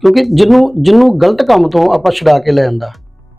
ਕਿਉਂਕਿ ਜਿਹਨੂੰ ਜਿਹਨੂੰ ਗਲਤ ਕੰਮ ਤੋਂ ਆਪਾਂ ਛਡਾ ਕੇ ਲੈ ਆਂਦਾ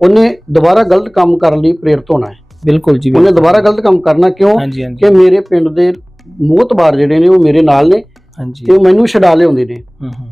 ਉਹਨੇ ਦੁਬਾਰਾ ਗਲਤ ਕੰਮ ਕਰਨ ਲਈ ਪ੍ਰੇਰਿਤ ਹੋਣਾ ਹੈ। ਬਿਲਕੁਲ ਜੀ ਉਹਨੇ। ਦੁਬਾਰਾ ਗਲਤ ਕੰਮ ਕਰਨਾ ਕਿਉਂ? ਕਿ ਮੇਰੇ ਪਿੰਡ ਦੇ ਮੋਹਤਬਾਰ ਜਿਹੜੇ ਨੇ ਉਹ ਮੇਰੇ ਨਾਲ ਨੇ। ਹਾਂਜੀ। ਤੇ ਉਹ ਮੈਨੂੰ ਛਡਾ ਲਿਆਉਂਦੇ ਨੇ।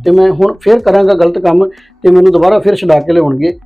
ਤੇ ਮੈਂ ਹੁਣ ਫੇਰ ਕਰਾਂਗਾ ਗਲਤ ਕੰਮ ਤੇ ਮੈਨੂੰ ਦੁਬਾਰਾ ਫੇਰ ਛਡਾ ਕੇ ਲਿਆਉਣਗੇ।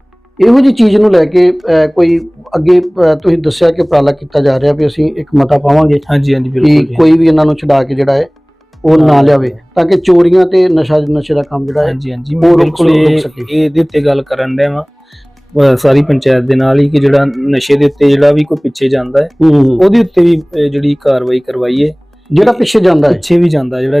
ਇਹੋ ਜੀ ਚੀਜ਼ ਨੂੰ ਲੈ ਕੇ ਕੋਈ ਅੱਗੇ ਤੁਸੀਂ ਦੱਸਿਆ ਕਿ ਉਪਰਾਲਾ ਕੀਤਾ ਜਾ ਰਿਹਾ ਵੀ ਅਸੀਂ ਇੱਕ ਮਤਾ ਪਾਵਾਂਗੇ ਹਾਂਜੀ ਹਾਂਜੀ ਬਿਲਕੁਲ ਜੀ। ਕੋਈ ਵੀ ਇਹਨਾਂ ਨੂੰ ਛਡਾ ਕੇ ਜਿਹੜਾ ਹੈ ਉਹ ਨਾ ਲਿਆਵੇ ਤਾਂ ਕਿ ਚੋਰੀਆਂ ਤੇ ਨਸ਼ਾ ਨਸ਼ੇ ਦਾ ਕੰਮ ਜਿਹੜਾ ਹੈ ਹਾਂਜੀ ਹਾਂਜੀ। ਮੈਂ ਬਿਲਕੁਲ। ਇਹਦੇ ਉੱਤੇ ਗੱਲ ਕਰਨ ਡਿਆ ਵਾਂ। ਸਾਰੀ ਪੰਚਾਇਤ ਦੇ ਨਾਲ ਹੀ ਕਿ ਜਿਹੜਾ ਨਸ਼ੇ ਦੇ ਉੱਤੇ ਜਿਹੜਾ ਵੀ ਕੋਈ ਪਿੱਛੇ ਜਾਂਦਾ ਹੈ ਉਹਦੇ ਉੱਤੇ ਵੀ ਜਿਹੜੀ ਕਾਰਵਾਈ ਕਰਵਾਈਏ ਜਿਹੜਾ ਪਿੱਛੇ ਜਾਂਦਾ ਹੈ। ਪਿੱਛੇ ਵੀ ਜਾਂਦਾ ਜਿਹੜਾ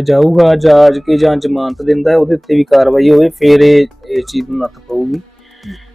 ਜਾਊਗਾ ਜਾਜ ਕੇ ਜਾਂ ਜ਼ਮਾਨਤ ਦਿੰਦਾ ਉਹਦੇ ਉੱਤੇ ਵੀ ਕਾਰਵਾਈ ਹੋਵੇ ਫਿਰ ਇਹ ਇਹ ਚੀਜ਼ ਨੂੰ ਨੱਥ ਪਊਗੀ।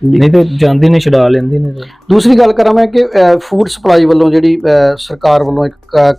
ਨਹੀਂ ਤੇ ਜਾਂਦੇ ਨੇ ਛਡਾ ਲੈਂਦੇ ਨੇ ਦੂਸਰੀ ਗੱਲ ਕਰਾਂ ਮੈਂ ਕਿ ਫੂਡ ਸਪਲਾਈ ਵੱਲੋਂ ਜਿਹੜੀ ਸਰਕਾਰ ਵੱਲੋਂ ਇੱਕ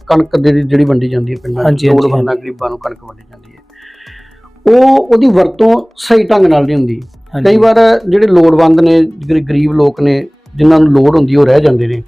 ਕਣਕ ਜਿਹੜੀ ਜਿਹੜੀ ਵੰਡੀ ਜਾਂਦੀ ਹੈ ਪਿੰਡਾਂ ਹਾਂਜੀ, ਲੋੜਵੰਦਾਂ ਗਰੀਬਾਂ ਨੂੰ ਕਣਕ ਵੰਡੀ ਜਾਂਦੀ ਹੈ। ਉਹ ਉਹਦੀ ਵਰਤੋਂ ਸਹੀ ਢੰਗ ਨਾਲ ਨਹੀਂ ਹੁੰਦੀ। ਕਈ ਵਾਰ ਜਿਹੜੇ ਲੋੜਵੰਦ ਨੇ ਜਿਹੜੇ ਗਰੀਬ ਲੋਕ ਨੇ ਜਿਨ੍ਹਾਂ ਨੂੰ ਲੋੜ ਹੁੰਦੀ ਉਹ ਰਹਿ ਜਾਂਦੇ ਨੇ।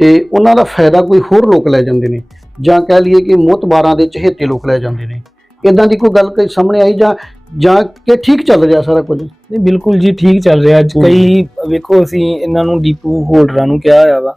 ਤੇ ਉਹਨਾਂ ਦਾ ਫਾਇਦਾ ਕੋਈ ਹੋਰ ਲੋਕ ਲੈ ਜਾਂਦੇ ਨੇ। ਜਾਂ ਕਹਿ ਲਈਏ ਕਿ ਮੁਤਬਾਰਾਂ ਦੇ ਚਹੇਤੇ ਲੋਕ ਲੈ ਜਾਂਦੇ ਨੇ। ਇਦਾਂ ਦੀ ਕੋਈ ਗੱਲ ਕਈ ਸਾਹਮਣੇ ਆਈ ਜਾਂ ਜਾਂ ਕਿ ਠੀਕ ਚੱਲ ਰਿਹਾ ਸਾਰਾ ਕੁਝ? ਨਹੀਂ ਬਿਲਕੁਲ ਜੀ ਠੀਕ ਚੱਲ ਰਿਹਾ। ਅੱਜ। ਕਈ ਵੇਖੋ ਅਸੀਂ ਇਹਨਾਂ ਨੂੰ ਡੀਪੂ ਹੋਲਡਰਾਂ ਨੂੰ ਕਿਹਾ ਹੋਇਆ ਵਾ।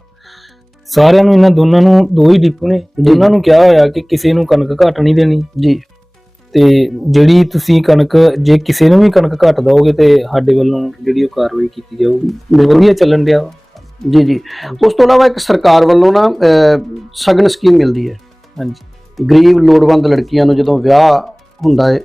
ਸਾਰਿਆਂ ਨੂੰ ਇਹਨਾਂ ਦੋਨਾਂ ਨੂੰ ਦੋ ਹੀ ਡੀਪੂ ਨੇ। ਦੋਨਾਂ ਨੂੰ ਕਿਹਾ ਹੋਇਆ ਕਿ ਕਿਸੇ ਨੂੰ ਕਣਕ ਘੱਟ ਨਹੀਂ ਦੇਣੀ। ਜੀ। ਤੇ ਜਿਹੜੀ ਤੁਸੀਂ ਕਣਕ ਜੇ ਕਿਸੇ ਨੂੰ ਵੀ ਕਣਕ ਘੱਟ ਦਓਗੇ ਤੇ ਸਾਡੇ ਵੱਲੋਂ ਜਿਹੜੀ ਉਹ ਕਾਰਵਾਈ ਕੀਤੀ ਜਾਊਗੀ। ਵਧੀਆ ਚੱਲਣ ਡਿਆ ਵਾ। ਜੀ ਜੀ। ਉਸ ਤੋਂ ਇਲਾਵਾ ਇੱਕ ਸਰਕਾਰ ਵੱਲੋਂ ਨਾ ਸਗਨ ਸਕੀਮ ਮਿਲਦੀ ਹੈ। ਹਾਂਜੀ। ਗਰੀਬ ਲੋੜਵੰਦ ਲੜਕੀਆਂ ਨੂੰ ਜਦੋਂ ਵਿਆਹ ਹੁੰਦਾ ਹੈ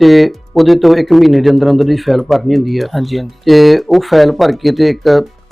ਤੇ ਉਹਦੇ ਤੋਂ 1 ਮਹੀਨੇ ਦੇ ਅੰਦਰ ਅੰਦਰ ਦੀ ਫਾਈਲ ਭਰਨੀ ਹੁੰਦੀ ਹੈ। ਹਾਂਜੀ ਹਾਂਜੀ। ਤੇ ਉਹ ਫਾਈਲ ਭਰ ਕੇ ਤੇ ਇੱਕ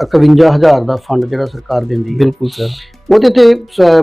51000 ਦਾ ਫੰਡ ਜਿਹੜਾ ਸਰਕਾਰ ਦਿੰਦੀ ਹੈ। ਬਿਲਕੁਲ ਸਰ। ਉਹਦੇ ਤੇ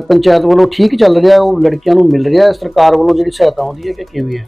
ਪੰਚਾਇਤ ਵੱਲੋਂ ਠੀਕ ਚੱਲ ਰਿਹਾ ਉਹ ਲੜਕੀਆਂ ਨੂੰ ਮਿਲ ਰਿਹਾ ਸਰਕਾਰ ਵੱਲੋਂ ਜਿਹੜੀ ਸਹਾਇਤਾ ਆਉਂਦੀ ਹੈ ਕਿ ਕਿਵੇਂ ਹੈ?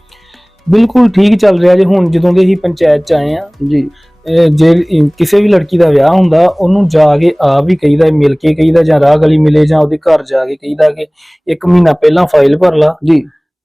ਬਿਲਕੁਲ ਠੀਕ ਚੱਲ ਰਿਹਾ ਜੇ। ਹੁਣ ਜਦੋਂ ਦੇ ਹੀ ਪੰਚਾਇਤ ਚ ਆਏ ਆ ਜੀ। ਜੇ ਕਿਸੇ ਵੀ ਲੜਕੀ ਦਾ ਵਿਆਹ ਹੁੰਦਾ ਉਹਨੂੰ ਜਾ ਕੇ ਆਪ ਵੀ ਕਹੀਦਾ ਮਿਲ ਕੇ ਕਹੀਦਾ ਜਾਂ ਰਾਹ ਗਲੀ ਮਿਲੇ ਜਾਂ ਉਹਦੇ ਘਰ ਜਾ ਕੇ ਕਹੀਦਾ ਕਿ ਇੱਕ ਮਹੀਨਾ ਪਹਿਲਾਂ ਫਾਈਲ ਭਰ ਲਾ। ਜੀ।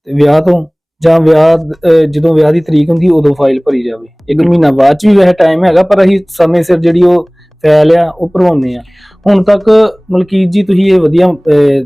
ਤੇ ਵਿਆਹ ਤੋਂ ਜਾਂ ਵਿਆਹ ਜਦੋਂ ਵਿਆਹ ਦੀ ਤਰੀਕ ਹੁੰਦੀ ਉਦੋਂ ਫਾਈਲ ਭਰੀ ਜਾਵੇ। ਇੱਕ ਮਹੀਨਾ ਬਾਅਦ ਚ ਵੀ ਵੈਸੇ ਟਾਈਮ ਹੈਗਾ ਪਰ ਅਸੀਂ ਸਮੇਂ ਸਿਰ ਜਿਹੜੀ ਉਹ ਫਾਈਲ ਆ ਉਹ ਭਰਵਾਉਂਦੇ ਆ। ਹੁਣ ਤੱਕ ਮਲਕੀਤ ਜੀ ਤੁਸੀਂ ਇਹ ਵਧੀਆ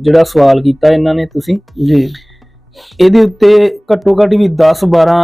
ਜਿਹੜਾ ਸਵਾਲ ਕੀਤਾ ਇਹਨਾਂ ਨੇ ਤੁਸੀਂ। ਜੀ। ਇਹਦੇ ਉੱਤੇ ਘੱਟੋ ਘੱਟ ਵੀ 10 12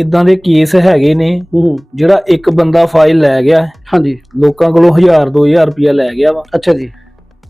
ਇਦਾਂ ਦੇ ਕੇਸ ਹੈਗੇ ਨੇ ਹੂੰ ਜਿਹੜਾ ਇੱਕ ਬੰਦਾ ਫਾਈਲ ਲੈ ਗਿਆ ਹਾਂਜੀ। ਲੋਕਾਂ ਕੋਲੋਂ 1000 2000 ਰੁਪਇਆ ਲੈ ਗਿਆ ਵਾ। ਅੱਛਾ ਜੀ।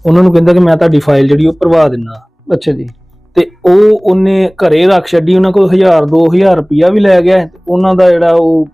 ਉਹਨਾਂ ਨੂੰ ਕਹਿੰਦਾ ਕਿ ਮੈਂ ਤੁਹਾਡੀ ਫਾਈਲ ਜਿਹੜੀ ਉਹ ਭਰਵਾ ਦਿੰਨਾ ਅੱਛਾ ਜੀ। ਤੇ ਉਹ ਉਹਨੇ ਘਰੇ ਰੱਖ ਛੱਡੀ ਉਹਨਾਂ ਕੋਲ 1000 2000 ਰੁਪਇਆ ਵੀ ਲੈ ਗਿਆ। ਤੇ ਉਹਨਾਂ ਦਾ ਜਿਹੜਾ ਉਹ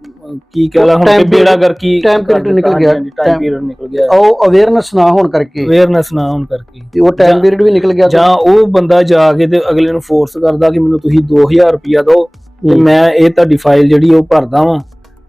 ਕੀ ਕਹਿ ਲਾ ਹੁਣ ਕਿ ਬੇੜਾ period- ਗਰਕੀ time period ਨਿਕਲ ਗਿਆ। ਟਾਈਮ ਪੀਰੀਅਡ ਨਿਕਲ ਗਿਆ। ਉਹ ਅਵੇਅਰਨੈਸ ਨਾ ਹੋਣ ਕਰਕੇ। ਅਵੇਅਰਨੈਸ ਨਾ ਹੋਣ ਕਰਕੇ। ਤੇ ਉਹ ਟਾਈਮ ਪੀਰੀਅਡ ਵੀ ਨਿਕਲ ਗਿਆ ਤੇ- ਜਾਂ ਉਹ ਬੰਦਾ ਜਾ ਕੇ ਤੇ ਅਗਲੇ ਨੂੰ ਫੋਰਸ ਕਰਦਾ ਕਿ ਮੈਨੂੰ ਤੁਸੀਂ 2000 ਰੁਪਇਆ ਦਿਓ। ਤੇ। ਮੈਂ ਇਹ ਤੁਹਾਡੀ ਫਾਈਲ ਜਿਹੜੀ ਉਹ ਭਰਦਾ ਵਾਂ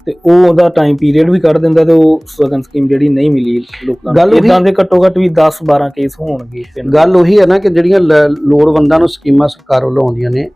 ਤੇ ਉਹ ਉਹਦਾ ਟਾਈਮ ਪੀਰੀਅਡ ਵੀ ਕੱਢ ਦਿੰਦਾ ਤੇ ਉਹ ਸਗਨ ਸਕੀਮ ਜਿਹੜੀ ਨਹੀਂ ਮਿਲੀ ਲੋਕਾਂ ਨੂੰ। ਇਦਾਂ ਦੇ ਘੱਟੋ ਘੱਟ ਵੀ 10 12 ਕੇਸ ਹੋਣਗੇ ਗੱਲ ਉਹੀ ਹੈ ਨਾ ਕਿ ਜਿਹੜੀਆਂ ਲੋੜਵੰਦਾਂ ਨੂੰ ਸਕੀਮਾਂ ਸਰਕਾਰ ਵੱਲੋਂ ਆਉਂਦੀਆਂ ਨੇ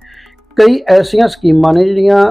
ਕਈ ਐਸੀਆਂ ਸਕੀਮਾਂ ਨੇ ਜਿਹੜੀਆਂ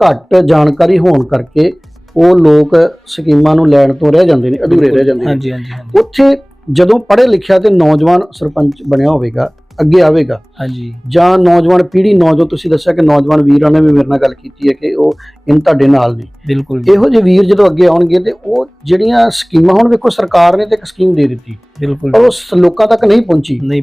ਘੱਟ ਜਾਣਕਾਰੀ ਹੋਣ ਕਰਕੇ ਉਹ ਲੋਕ ਸਕੀਮਾਂ ਨੂੰ ਲੈਣ ਤੋਂ ਰਹਿ ਜਾਂਦੇ ਨੇ ਅਧੂਰੇ ਰਹਿ ਜਾਂਦੇ ਨੇ। ਹਾਂਜੀ ਹਾਂਜੀ। ਉੱਥੇ ਜਦੋਂ ਪੜ੍ਹੇ ਲਿਖਿਆ ਤੇ ਨੌਜਵਾਨ ਸਰਪੰਚ ਬਣਿਆ ਹੋਵੇਗਾ ਅੱਗੇ ਆਵੇਗਾ। ਹਾਂਜੀ। ਜਾਂ ਨੌਜਵਾਨ ਪੀੜ੍ਹੀ ਨੌਜਵਾਨ ਤੁਸੀਂ ਦੱਸਿਆ ਕਿ ਨੌਜਵਾਨ ਵੀਰਾਂ ਨੇ ਵੀ ਮੇਰੇ ਨਾਲ ਗੱਲ ਕੀਤੀ ਹੈ ਕਿ ਉਹ ਇਨ ਤੁਹਾਡੇ ਨਾਲ ਨੇ। ਬਿਲਕੁਲ ਇਹੋ ਜਿਹੇ ਵੀਰ ਜਦੋਂ ਅੱਗੇ ਆਉਣਗੇ ਤੇ ਉਹ ਜਿਹੜੀਆਂ ਸਕੀਮਾਂ ਹੁਣ ਵੇਖੋ ਸਰਕਾਰ ਨੇ ਤੇ ਇੱਕ ਸਕੀਮ ਦੇ ਦਿੱਤੀ। ਬਿਲਕੁਲ ਪਰ ਉਹ ਸ- ਲੋਕਾਂ ਤੱਕ ਨਹੀਂ ਪਹੁੰਚੀ। ਨਹੀਂ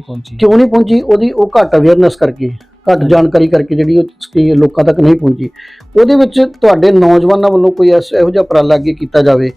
ਪਹੁੰਚੀ। ਕਿਉਂ ਨਹੀਂ ਪਹੁੰਚੀ? ਉਹਦੀ ਉਹ ਘੱਟ ਅਵੇਅਰਨੈਸ ਕਰਕੇ ਘੱਟ। ਜਾਣਕਾਰੀ ਕਰਕੇ ਜਿਹੜੀ ਉਹ ਸਕੀਮ ਲੋਕਾਂ ਤੱਕ ਨਹੀਂ ਪਹੁੰਚੀ। ਉਹਦੇ ਵਿੱਚ ਤੁਹਾਡੇ ਨੌਜਵਾਨਾਂ ਵੱਲੋਂ ਕੋਈ ਇਹੋ ਜਿਹਾ ਉਪਰਾਲਾ ਅੱਗੇ ਕੀਤਾ ਜਾਵੇ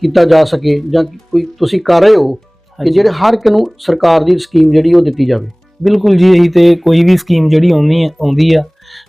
ਕੀਤਾ ਜਾ ਸਕੇ ਜਾਂ ਕੋਈ ਤੁਸੀਂ ਕਰ ਰਹੇ ਹੋ ਕਿ। ਜਿਹੜੇ ਹਰ ਇੱਕ ਨੂੰ ਸਰਕਾਰ ਦੀ ਸਕੀਮ ਜਿਹੜੀ ਉਹ ਦਿੱਤੀ ਜਾਵੇ? ਬਿਲਕੁਲ ਜੀ ਇਹੀ ਤੇ ਕੋਈ ਵੀ ਸਕੀਮ ਜਿਹੜੀ ਆਉਣੀ ਆਉਂਦੀ ਆ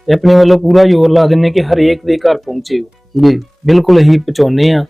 ਤੇ ਆਪਣੇ ਵੱਲੋਂ ਪੂਰਾ ਜ਼ੋਰ ਲਾ ਦਿੰਨੇ ਕਿ ਹਰੇਕ ਦੇ ਘਰ ਪਹੁੰਚੇ ਜੀ। ਬਿਲਕੁਲ ਇਹੀ ਪਹੁੰਚਾਉਂਦੇ ਆ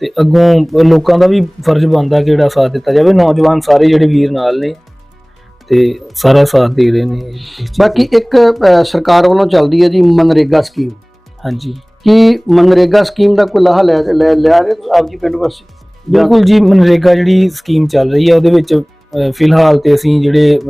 ਤੇ ਅੱਗੋਂ ਲੋਕਾਂ ਦਾ ਵੀ ਫਰਜ਼ ਬਣਦਾ ਕਿ ਜਿਹੜਾ ਸਾਥ ਦਿੱਤਾ ਜਾਵੇ ਨੌਜਵਾਨ ਸਾਰੇ ਜਿਹੜੇ ਵੀਰ ਨਾਲ ਨੇ ਤੇ ਸਾਰਾ ਸਾਥ ਦੇ ਰਹੇ ਨੇ। ਬਾਕੀ ਇੱਕ ਸਰਕਾਰ ਵੱਲੋਂ ਚੱਲਦੀ ਹੈ ਜੀ ਮਨਰੇਗਾ ਸਕੀਮ ਹਾਂਜੀ। ਕੀ ਮਨਰੇਗਾ ਸਕੀਮ ਦਾ ਕੋਈ ਲਾਹਾ ਲੈ ਲੈ ਰਹੇ ਆਪ ਜੀ ਪਿੰਡ ਵਾਸੀ? ਬਿਲਕੁਲ ਜੀ ਮਨਰੇਗਾ ਜਿਹੜੀ ਸਕੀਮ ਚੱਲ ਰਹੀ ਹੈ ਉਹਦੇ ਵਿੱਚ ਫਿਲਹਾਲ ਤੇ ਅਸੀਂ ਜਿਹੜੇ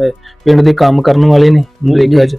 ਪਿੰਡ ਦੇ ਕੰਮ ਕਰਨ ਵਾਲੇ ਨੇ ਮਨਰੇਗਾ 'ਚ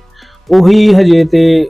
ਉਹੀ ਹਜੇ ਤੇ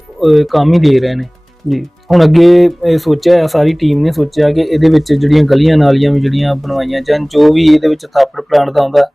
ਕੰਮ ਹੀ ਦੇ ਰਹੇ ਨੇ। ਜੀ। ਹੁਣ ਅੱਗੇ ਇਹ ਸੋਚਿਆ ਸਾਰੀ ਟੀਮ ਨੇ ਸੋਚਿਆ ਕਿ ਇਹਦੇ ਵਿੱਚ ਜਿਹੜੀਆਂ ਗਲੀਆਂ ਨਾਲੀਆਂ ਵੀ ਜਿਹੜੀਆਂ ਬਣਵਾਈਆਂ ਜਾਣ ਜੋ ਵੀ ਇਹਦੇ ਵਿੱਚ ਥਾਪੜ ਪਲਾਨ ਦਾ ਆਉਂਦਾ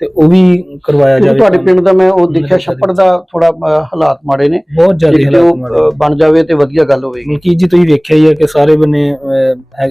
ਤੇ ਉਹ ਵੀ ਕਰਵਾਇਆ ਜਾਵੇ ਤੁਹਾਡੇ। ਪਿੰਡ ਦਾ ਮੈਂ ਉਹ ਦੇਖਿਆ ਛੱਪੜ ਦਾ ਥੋੜਾ ਹਾਲਾਤ ਮਾੜੇ ਨੇ। ਬਹੁਤ ਜ਼ਿਆਦਾ ਹਾਲਾਤ ਮਾੜੇ ਬਣ ਜਾਵੇ ਤੇ ਵਧੀਆ ਗੱਲ ਹੋਵੇਗੀ। ਮਲਕੀ ਜੀ ਤੁਸੀਂ ਵੇਖਿਆ ਹੀ ਹੈ ਕਿ ਸਾਰੇ ਬੰਨੇ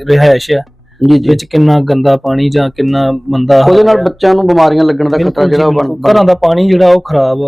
ਰਿਹਾਇਸ਼ ਹੈ ਜੀ ਜੀ। ਵਿੱਚ ਕਿੰਨਾ ਗੰਦਾ ਪਾਣੀ ਜਾਂ ਕਿੰਨਾ ਮੰਦਾ ਉਹਦੇ ਨਾਲ ਹੈ। ਬੱਚਿਆਂ ਨੂੰ ਬਿਮਾਰੀਆਂ ਲੱਗਣ ਦਾ ਖਤਰਾ ਜਿਹੜਾ। ਘਰਾਂ ਦਾ ਪਾਣੀ ਜਿਹੜਾ ਉਹ ਖਰਾਬ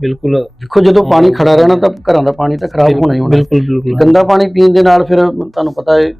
ਬਿਲਕੁਲ। ਦੇਖੋ ਜਦੋਂ ਪਾਣੀ ਖੜਾ ਰਹਿਣਾ ਤਾਂ ਘਰਾਂ ਦਾ ਪਾਣੀ ਤਾਂ ਖਰਾਬ ਹੋਣਾ ਹੀ ਹੋਣਾ। ਬਿਲਕੁਲ ਬਿਲਕੁਲ। ਗੰਦਾ ਪਾਣੀ ਪੀਣ ਦੇ ਨਾਲ ਫਿਰ ਤੁਹਾਨੂੰ ਪਤਾ ਹੈ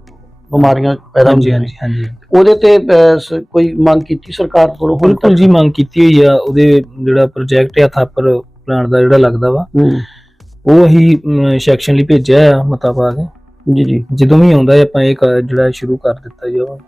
ਬਿਮਾਰੀਆਂ ਪੈਦਾ ਹੁੰਦੀਆਂ ਨੇ। ਹਾਂਜੀ ਉਹਦੇ ਤੇ ਕੋਈ ਮੰਗ ਕੀਤੀ ਸਰਕਾਰ ਕੋਲੋਂ ਹੁਣ ਬਿਲਕੁਲ ਜੀ ਮੰਗ ਕੀਤੀ ਹੋਈ ਆ। ਉਹਦੇ ਜਿਹੜਾ ਪ੍ਰੋਜੈਕਟ ਆ ਥਾਪਰ ਪਲਾਂਟ ਦਾ ਜਿਹੜਾ ਲੱਗਦਾ ਵਾ ਹੂੰ, ਉਹ ਅਸੀਂ ਸੈਕਸ਼ਨ ਲਈ ਭੇਜਿਆ ਆ ਮਤਾ ਪਾ ਕੇ। ਜੀ ਜੀ। ਜਦੋਂ ਵੀ ਆਉਂਦਾ ਹੈ ਆਪਾਂ ਇਹ ਕ- ਜਿਹੜਾ ਸ਼ੁਰੂ ਕਰ ਦਿੱਤਾ ਜਾਵਾ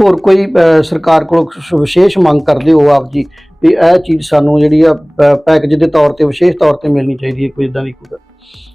ਹੋਰ ਕੋਈ ਅਹ, ਸਰਕਾਰ ਕੋਲੋਂ ਵਿਸ਼ੇਸ਼ ਮੰਗ ਕਰਦੇ ਹੋ ਆਪ ਜੀ ਵੀ ਇਹ ਚੀਜ਼ ਸਾਨੂੰ ਜਿਹੜੀ ਆ ਪੈਕੇਜ ਦੇ ਤੌਰ ਤੇ ਵਿਸ਼ੇਸ਼ ਤੌਰ ਤੇ ਮਿਲਣੀ ਚਾਹੀਦੀ ਹੈ ਕੋਈ ਇਦਾਂ ਦੀ ਕੋਈ ਗੱਲ।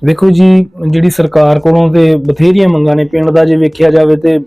ਵੇਖੋ ਜੀ ਜਿਹੜੀ ਸਰਕਾਰ ਕੋਲੋਂ ਤੇ ਬਥੇਰੀਆਂ ਮੰਗਾਂ ਨੇ ਪਿੰਡ ਦਾ ਜੇ ਵੇਖਿਆ ਜਾਵੇ ਤੇ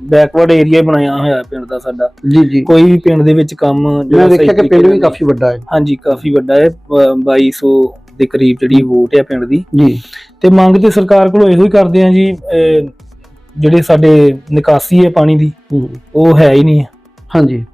ਬੈਕਵਰਡ ਏਰੀਆ ਬਣਾਇਆ ਹੋਇਆ ਪਿੰਡ ਦਾ ਸਾਡਾ। ਜੀ ਜੀ। ਕੋਈ ਵੀ ਪਿੰਡ ਦੇ ਵਿੱਚ ਕੰਮ ਮੈਂ ਵੇਖਿਆ ਸਹੀ ਕਿ ਤਰੀਕੇ ਪਿੰਡ ਵੀ ਨਾਲ- ਕਾਫੀ ਵੱਡਾ ਹੈ। ਹਾਂਜੀ ਕਾਫੀ ਵੱਡਾ ਹੈ ਅ, 2200 ਦੇ ਕਰੀਬ ਜਿਹੜੀ ਵੋਟ ਹੈ ਪਿੰਡ ਦੀ। ਜੀ। ਤੇ ਮੰਗ ਤੇ ਸਰਕਾਰ ਕੋਲੋਂ ਇਹੋ ਹੀ ਕਰਦੇ ਆ ਜੀ ਜਿਹੜੇ ਸਾਡੇ ਨਿਕਾਸੀ ਹੈ ਪਾਣੀ ਦੀ ਹੂੰ, ਉਹ ਹੈ ਹੀ ਨਹੀਂ। ਹੈ। ਹਾਂਜੀ।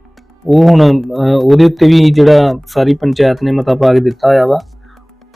ਉਹ ਹੁਣ ਉਹਦੇ ਉੱਤੇ ਵੀ ਜਿਹੜਾ ਸਾਰੀ ਪੰਚਾਇਤ ਨੇ ਮਤਾ ਪਾ ਕੇ ਦਿੱਤਾ ਹੋਇਆ ਵਾ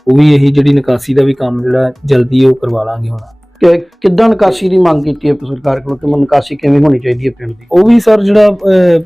ਉਹ ਵੀ ਇਹੀ ਜਿਹੜੀ ਨਿਕਾਸੀ ਦਾ ਵੀ ਕੰਮ ਜਿਹੜਾ ਜਲਦੀ ਉਹ ਕਰਵਾ ਲਾਂਗੇ ਹੁਣ। ਕਿ ਕਿੱਦਾਂ ਨਿਕਾਸੀ ਦੀ ਮੰਗ ਕੀਤੀ ਹੈ ਸਰਕਾਰ ਕੋਲੋਂ ਕਿ ਨਿਕਾਸੀ ਕਿਵੇਂ ਹੋਣੀ ਚਾਹੀਦੀ ਹੈ ਪਿੰਡ ਦੀ? ਉਹ ਵੀ ਸਰ ਜਿਹੜਾ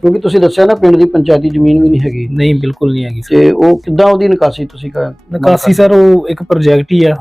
ਕਿਉਂਕਿ ਤੁਸੀਂ ਦੱਸਿਆ ਨਾ ਪਿੰਡ ਦੀ ਪੰਚਾਇਤੀ ਜ਼ਮੀਨ ਵੀ ਨਹੀਂ ਹੈਗੀ। ਨਹੀਂ ਬਿਲਕੁਲ ਨਹੀਂ ਹੈਗੀ ਸਰ। ਤੇ ਉਹ ਕਿੱਦਾਂ ਉਹਦੀ ਨਿਕਾਸੀ ਤੁਸੀਂ ਕਰ ਨਿਕਾਸੀ ਸਰ ਉਹ ਇੱਕ ਪ੍ਰੋਜੈਕਟ ਹੀ ਆ।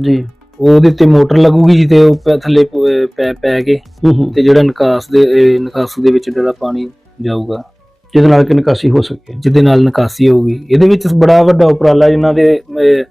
ਜੀ। ਉਹਦੇ ਤੇ ਮੋਟਰ ਲੱਗੂਗੀ ਜਿੱਤੇ ਉਹ ਪੈ- ਥੱਲੇ ਪ- ਪੈ ਪੈ ਕੇ ਹੂੰ ਹੂੰ। ਤੇ ਜਿਹੜਾ ਨਿਕਾਸ ਦੇ ਨਿਕਾਸੂ ਦੇ ਵਿੱਚ ਜਿਹੜਾ ਪਾਣੀ ਜਾਊਗਾ। ਜਿਹਦੇ ਨਾਲ ਕਿ ਨਿਕਾਸੀ ਹੋ ਸਕੇ? ਜਿਹਦੇ ਨਾਲ ਨਿਕਾਸੀ ਹੋਊਗੀ। ਇਹਦੇ ਵਿੱਚ ਬੜਾ ਵੱਡਾ ਉਪਰਾਲਾ ਜਿਨ੍ਹਾਂ ਦੇ ਅਹ,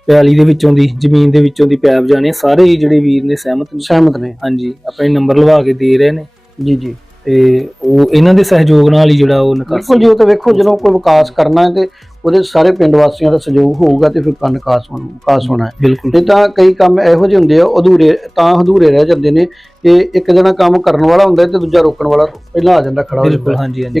ਪੈਲੀ ਦੇ ਵਿੱਚੋਂ ਦੀ ਜ਼ਮੀਨ ਦੇ ਵਿੱਚੋਂ ਦੀ ਪੈਪ ਜਾਣੇ ਸਾਰੇ ਹੀ ਜਿਹੜੇ ਵੀਰ ਨੇ ਸਹਿਮਤ ਨੇ। ਸਹਿਮਤ ਨੇ। ਹਾਂਜੀ ਆਪਣੇ ਨੰਬਰ ਲਵਾ ਕੇ ਦੇ ਰਹੇ ਨੇ। ਜੀ ਜੀ। ਤੇ ਉਹ ਇਹਨਾਂ ਦੇ ਸਹਿਯੋਗ ਨਾਲ ਹੀ ਜਿਹੜਾ ਉਹ ਬਿਲਕੁਲ ਨਿਕਾਸੀ ਜੀ ਉਹ ਤਾਂ ਵੇਖੋ ਜਦੋਂ ਕੋਈ ਵਿਕਾਸ ਕਰਨਾ ਹੈ ਤੇ ਉਹਦੇ ਸਾਰੇ ਪਿੰਡ ਵਾਸੀਆਂ ਦਾ ਸਹਿਯੋਗ ਹੋਊਗਾ ਤੇ ਫਿਰ ਕੰਨ ਵਿਕਾਸ ਹੋਣਾ ਵਿਕਾਸ ਹੋਣਾ ਹੈ। ਬਿਲਕੁਲ। ਨਹੀਂ ਤਾਂ ਕਈ ਕੰਮ ਇਹੋ ਜਿਹੇ ਹੁੰਦੇ ਆ ਅਧੂਰੇ ਤਾਂ ਅਧੂਰੇ ਰਹਿ ਜਾਂਦੇ ਨੇ ਕਿ ਇੱਕ ਜਣਾ ਕੰਮ ਕਰਨ ਵਾਲਾ ਹੁੰਦਾ ਤੇ ਦੂਜਾ ਰੋਕਣ ਵਾਲਾ ਪਹਿਲਾਂ ਆ ਜਾਂਦਾ ਖੜਾ ਹੋ ਬਿਲਕੁਲ ਜਾਂਦਾ। ਹਾਂਜੀ ਇਹ ਹਾਂਜੀ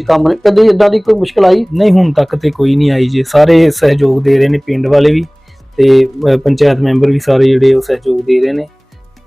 ਕੰਮ ਨਹੀਂ ਕਦੇ ਇਦਾਂ ਦੀ ਕੋਈ ਮੁਸ਼ਕਲ ਆਈ? ਨਹੀਂ ਹੁਣ ਤੱਕ ਤੇ ਕੋਈ ਨਹੀਂ ਆਈ ਜੀ। ਸਾਰੇ ਸਹਿਯੋਗ ਦੇ ਰਹੇ ਨੇ ਪਿੰਡ ਵਾਲੇ ਵੀ। ਤੇ ਅਹ, ਪੰਚਾਇਤ ਮੈਂਬਰ ਵੀ ਸਾਰੇ ਜਿਹੜੇ ਉਹ ਸਹਿਯੋਗ ਦੇ ਰਹੇ ਨੇ।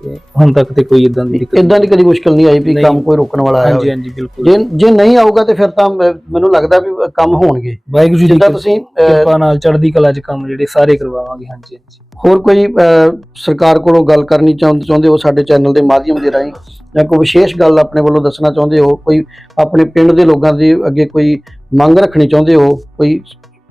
ਤੇ ਹੁਣ ਤੱਕ ਤੇ ਕੋਈ ਇਦਾਂ ਦੀ ਦਿੱਕਤ ਇਦਾਂ ਦੀ ਕਦੀ ਮੁਸ਼ਕਲ ਨਹੀਂ ਆਈ ਵੀ ਨਹੀਂ। ਕੰਮ ਕੋਈ ਰੋਕਣ ਵਾਲਾ ਆਇਆ ਹਾਂਜੀ ਹੋਵੇ। ਹਾਂਜੀ ਬਿਲਕੁਲ। ਜੇ ਜੇ ਨਹੀਂ ਆਊਗਾ ਤੇ ਫਿਰ ਤਾਂ ਮ- ਮੈਨੂੰ ਲੱਗਦਾ ਵੀ ਕੰਮ ਹੋਣਗੇ। ਵਾਹਿਗੁਰੂ ਜੀ ਦੀ ਜਿੱਦਾਂ ਤੁਸੀਂ ਅਹ, ਕਿਰਪਾ ਨਾਲ ਚੜ੍ਹਦੀ ਕਲਾ ਚ ਕੰਮ ਜਿਹੜੇ ਸਾਰੇ ਕਰਵਾਵਾਂਗੇ। ਹਾਂਜੀ ਹਾਂਜੀ। ਹੋਰ ਕੋਈ ਅਹ, ਸਰਕਾਰ ਕੋਲੋਂ ਗੱਲ ਕਰਨੀ ਚਾਹੁੰ- ਚਾਹੁੰਦੇ ਹੋ ਸਾਡੇ ਚੈਨਲ ਦੇ ਮਾਧਿਅਮ ਦੇ ਰਾਹੀਂ? ਜਾਂ ਕੋਈ ਵਿਸ਼ੇਸ਼ ਗੱਲ ਆਪਣੇ ਵੱਲੋਂ ਦੱਸਣਾ ਚਾਹੁੰਦੇ ਹੋ? ਕੋਈ ਆਪਣੇ ਪਿੰਡ ਦੇ ਲੋਕਾਂ ਦੀ ਅੱਗੇ ਕੋਈ ਮੰਗ ਰੱਖਣੀ ਚਾਹੁੰਦੇ ਹੋ? ਕੋਈ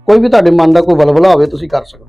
ਕੋਈ ਵੀ ਤੁਹਾਡੇ ਮਨ ਦਾ ਕੋਈ ਵਲਵਲਾ ਹੋਵੇ ਤੁਸੀਂ ਕਰ ਸਕਦੇ ਹੋ।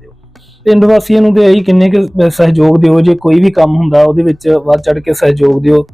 ਪਿੰਡ ਵਾਸੀਆਂ ਨੂੰ ਤੇ ਇਹੀ ਕਿੰਨੇ ਕਿ ਸਹਿਯੋਗ ਦਿਓ ਜੇ ਕੋਈ ਵੀ ਕੰਮ ਹੁੰਦਾ ਉਹਦੇ ਵਿੱਚ ਵੱਧ ਚੜ ਕੇ ਸਹਿਯੋਗ ਦਿਓ।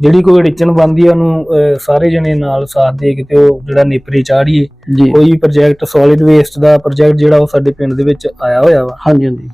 ਜਿਹੜੀ ਕੋਈ ਅੜਿੱਚਣ ਬੰਦੀ ਆ ਉਹਨੂੰ ਸਾਰੇ ਜਣੇ ਨਾਲ ਸਾਥ ਦੇ ਕੇ ਤੇ ਉਹ ਜਿਹੜਾ ਨੇਪਰੇ ਚਾੜੀਏ ਕੋਈ ਵੀ ਪ੍ਰੋਜੈਕਟ ਸੋਲਿਡ ਵੇਸਟ ਦਾ ਪ੍ਰੋਜੈਕਟ ਜਿਹੜਾ ਉਹ ਸਾਡੇ ਪਿੰਡ ਦੇ ਵਿੱਚ ਆਇਆ ਹੋਇਆ ਵਾ। ਹਾਂਜੀ ਹਾਂਜੀ।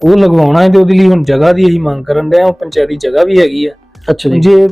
ਉਹ ਲਗਵਾਉਣਾ ਹੈ ਤੇ ਉਹਦੇ ਲਈ ਹੁਣ ਜਗ੍ਹਾ ਦੀ ਅਸੀਂ ਮੰਗ ਕਰਨ ਡਿਆ ਉਹ ਪੰਚਾਇਤੀ ਜਗ੍ਹਾ ਵੀ ਹੈਗੀ ਆ। ਅੱਛਾ ਜੀ। ਜੇ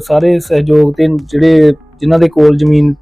ਸਾਰੇ ਸਹਿਯੋਗ ਤੇ ਜਿਹੜੇ ਜਿਨ੍ਹਾਂ ਦੇ ਕੋਲ ਜ਼ਮੀਨ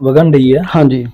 ਵਗਣ ਰਹੀ ਆ ਹਾਂਜੀ।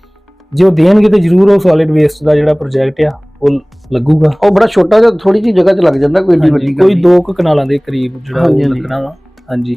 ਜੇ ਉਹ ਦੇਣਗੇ ਤੇ ਜ਼ਰੂਰ ਉਹ ਸੋਲਿਡ ਵੇਸਟ ਦਾ ਜਿਹੜਾ ਪ੍ਰੋਜੈਕਟ ਆ ਉਹ ਲੱਗੂਗਾ। ਉਹ ਬੜਾ ਛੋਟਾ ਜਿਹਾ ਥੋੜੀ ਜਿਹੀ ਜਗ੍ਹਾ 'ਚ ਲੱਗ ਜਾਂਦਾ ਕੋਈ ਏਡੀ ਹਾਂਜੀ, ਵੱਡੀ ਕੋਈ। ਦੋ ਕੁ ਕਨਾਲਾਂ ਦੇ ਕਰੀਬ ਜਿਹੜਾ ਹਾਂਜੀ, ਉਹ ਹਾਂਜੀ। ਲੱਗਣਾ ਵਾ। ਹਾਂਜੀ।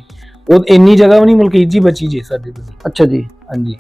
ਉਹ ਇੰਨੀ ਜਗ੍ਹਾ ਵੀ ਨਹੀਂ ਮਲਕੀਤ ਜੀ ਬਚੀ ਜੇ ਸਾਡੇ ਕੋਲ। ਅੱਛਾ ਜੀ। ਹਾਂਜੀ।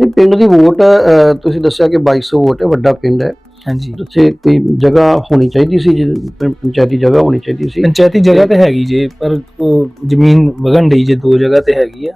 ਇਹ ਪਿੰਡ ਦੀ ਵੋਟ ਅਹ, ਤੁਸੀਂ ਦੱਸਿਆ ਕਿ 2200 ਵੋਟ ਹੈ ਵੱਡਾ ਪਿੰਡ ਹੈ। ਹਾਂਜੀ। ਉੱਥੇ ਕੋਈ ਜਗ੍ਹਾ ਹੋਣੀ ਚਾਹੀਦੀ ਸੀ ਜਿਹਦੇ- ਪੰ- ਪੰਚਾਇਤੀ ਜਗ੍ਹਾ ਹੋਣੀ ਚਾਹੀਦੀ ਸੀ? ਪੰਚਾਇਤੀ ਜਗ੍ਹਾ ਤੇ ਹੈਗੀ ਜੇ ਪਰ ਉਹ ਜ਼ਮੀਨ ਵਗਣ ਡਈ ਜੇ ਦੋ ਜਗ੍ਹਾ ਤੇ ਹੈਗੀ ਆ।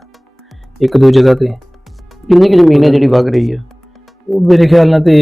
ਇੱਕ ਦੋ ਜਗ੍ਹਾ ਤੇ। ਕਿੰਨੀ ਕੁ ਜ਼ਮੀਨ ਹੈ ਜਿਹੜੀ ਵਗ ਰਹੀ ਹੈ ਉਹ ਮੇਰੇ ਖਿਆਲ ਨਾਲ ਤੇ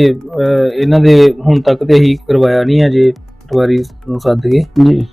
ਇਹਨਾਂ ਦੇ ਹੁਣ ਤੱਕ ਤੇ ਹੀ ਕਰਵਾਇਆ ਨਹੀਂ ਹੈ ਜੇ ਪਟਵਾਰੀ ਨੂੰ ਸੱਦ ਕੇ। ਜੀ।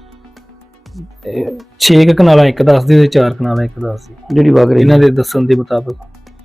6 ਕਨਾਲਾਂ ਇੱਕ ਦੱਸਦੇ ਤੇ 4 ਕਨਾਲਾਂ ਇੱਕ ਦੱਸਦੇ ਜਿਹੜੀ ਵਗ ਰਹੀ ਇਹਨਾਂ ਦੇ ਦੱਸਣ ਦੇ ਮੁਤਾਬਕ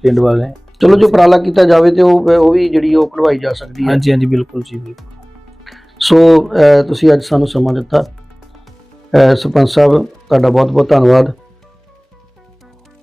ਪਿੰਡ ਵਾਲੇ ਚਲੋ ਜੋ ਉਪਰਾਲਾ ਕੀਤਾ ਜਾਵੇ ਤੇ ਉਹ ਉਹ ਵੀ ਜਿਹੜੀ ਉਹ ਕਢਵਾਈ ਜਾ ਸਕਦੀ ਹੈ। ਹਾਂਜੀ ਹਾਂਜੀ ਬਿਲਕੁਲ ਜੀ ਬਿਲਕੁਲ। ਸੋ ਤੁਸੀਂ ਅੱਜ ਸਾਨੂੰ ਸਮਾਂ ਦਿੱਤਾ। ਸਰਪੰਚ ਸਾਹਿਬ ਤੁਹਾਡਾ ਬਹੁਤ ਬਹੁਤ ਧੰਨਵਾਦ।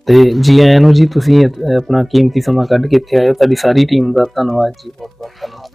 ਤੇ ਜੀ ਆਇਆਂ ਨੂੰ ਜੀ ਤੁਸੀਂ ਅਹ, ਆਪਣਾ ਕੀਮਤੀ ਸਮਾਂ ਕੱਢ ਕੇ ਇੱਥੇ ਆਏ ਹੋ ਤੁਹਾਡੀ ਸਾਰੀ ਟੀਮ ਦਾ ਧੰਨਵਾਦ ਜੀ ਬਹੁਤ ਬਹੁਤ ਧੰਨਵਾਦ।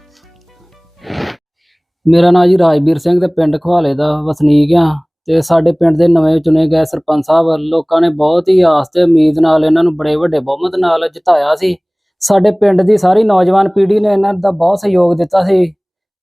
ਮੇਰਾ ਨਾਮ ਜੀ ਰਾਜਵੀਰ ਸਿੰਘ ਤੇ ਪਿੰਡ ਖਵਾਲੇ ਦਾ ਵਸਨੀਕ ਆ ਤੇ ਸਾਡੇ ਪਿੰਡ ਦੇ ਨਵੇਂ ਚੁਣੇ ਗਏ ਸਰਪੰਚ ਸਾਹਿਬ ਲੋਕਾਂ ਨੇ ਬਹੁਤ ਹੀ ਆਸ ਤੇ ਉਮੀਦ ਨਾਲ ਇਹਨਾਂ ਨੂੰ ਬੜੇ ਵੱਡੇ ਬਹੁਮਤ ਨਾਲ ਜਿਤਾਇਆ ਸੀ। ਸਾਡੇ ਪਿੰਡ ਦੀ ਸਾਰੀ ਨੌਜਵਾਨ ਪੀੜ੍ਹੀ ਨੇ ਇਹਨਾਂ ਦਾ ਬਹੁਤ ਸਹਿਯੋਗ ਦਿੱਤਾ ਸੀ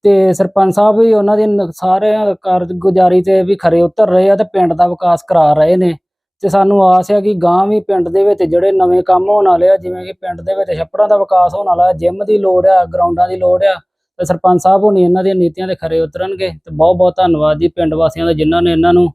ਤੇ ਸਰਪੰਚ ਸਾਹਿਬ ਵੀ ਉਹਨਾਂ ਦੀ ਨ- ਸਾਰੇ ਕਾਰਜਗੁਜ਼ਾਰੀ ਤੇ ਵੀ ਖਰੇ ਉਤਰ ਰਹੇ ਆ ਤੇ ਪਿੰਡ ਦਾ ਵਿਕਾਸ ਕਰਾ ਰਹੇ ਨੇ। ਤੇ ਸਾਨੂੰ ਆਸ ਹੈ ਕਿ ਗਾਂ ਵੀ ਪਿੰਡ ਦੇ ਵਿੱਚ ਜਿਹੜੇ ਨਵੇਂ ਕੰਮ ਹੋਣ ਵਾਲੇ ਆ, ਜਿਵੇਂ ਕਿ ਪਿੰਡ ਦੇ ਵਿੱਚ ਛੱਪੜਾਂ ਦਾ ਵਿਕਾਸ ਹੋਣ ਵਾਲਾ, ਜਿਮ ਦੀ ਲੋੜ ਆ, ਗਰਾਊਂਡਾਂ ਦੀ ਲੋੜ ਆ, ਤੇ ਸਰਪੰਚ ਸਾਹਿਬ ਹੋਣੀ ਇਹਨਾਂ ਦੀਆਂ ਨੀਤੀਆਂ ਤੇ ਖਰੇ ਉਤਰਨਗੇ, ਤੇ ਬਹੁਤ ਬਹੁਤ ਧੰਨਵਾਦ ਜੀ ਪਿੰਡ ਵਾਸੀਆਂ ਦਾ ਜਿਨ੍ਹਾਂ ਨੇ ਇਹਨਾਂ ਨੂੰ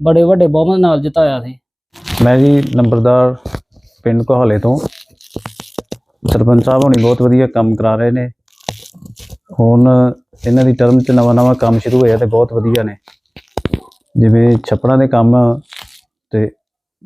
ਬੜੇ ਵੱਡੇ ਬਹੁਮਤ ਨਾਲ ਜਿਤਾਇਆ ਸੀ। ਮੈਂ ਜੀ ਨੰਬਰਦਾਰ ਪਿੰਡ ਕੋਹਾਲੇ ਤੋਂ। ਸਰਪੰਚ ਸਾਹਿਬ ਹੋਣੀ ਬਹੁਤ ਵਧੀਆ ਕੰਮ ਕਰਾ ਰਹੇ ਨੇ। ਹੁਣ ਇਹਨਾਂ ਦੀ ਟਰਮ 'ਚ ਨਵਾਂ ਨਵਾਂ ਕੰਮ ਸ਼ੁਰੂ ਹੋਇਆ ਤੇ ਬਹੁਤ ਵਧੀਆ ਨੇ। ਜਿਵੇਂ ਛੱਪੜਾਂ ਦੇ ਕੰਮ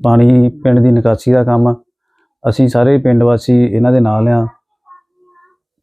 ਪਾਣੀ ਪਿੰਡ ਦੀ ਨਿਕਾਸੀ ਦਾ ਕੰਮ ਅਸੀਂ ਸਾਰੇ ਪਿੰਡ ਵਾਸੀ ਇਹਨਾਂ ਦੇ ਨਾਲ ਆ।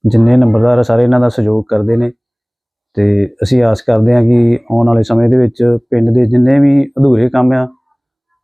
ਜਿੰਨੇ ਨੰਬਰਦਾਰ ਆ ਸਾਰੇ ਇਹਨਾਂ ਦਾ ਸਹਿਯੋਗ ਕਰਦੇ ਨੇ। ਤੇ ਅਸੀਂ ਆਸ ਕਰਦੇ ਹਾਂ ਕਿ ਆਉਣ ਵਾਲੇ ਸਮੇਂ ਦੇ ਵਿੱਚ ਪਿੰਡ ਦੇ ਜਿੰਨੇ ਵੀ ਅਧੂਰੇ ਕੰਮ ਆ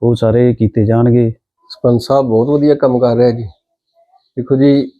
ਉਹ ਸਾਰੇ ਕੀਤੇ ਜਾਣਗੇ। ਸਰਪੰਚ ਸਾਹਿਬ ਬਹੁਤ ਵਧੀਆ ਕੰਮ ਕਰ ਰਿਹਾ ਜੀ। ਦੇਖੋ ਜੀ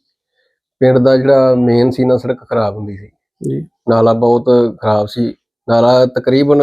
ਪਿੰਡ ਦਾ ਜਿਹੜਾ ਮੇਨ ਸੀ ਨਾ ਸੜਕ ਖਰਾਬ ਹੁੰਦੀ ਸੀ। ਜੀ। ਨਾਲਾ ਬਹੁਤ ਖਰਾਬ ਸੀ। ਨਾਲਾ ਤਕਰੀਬਨ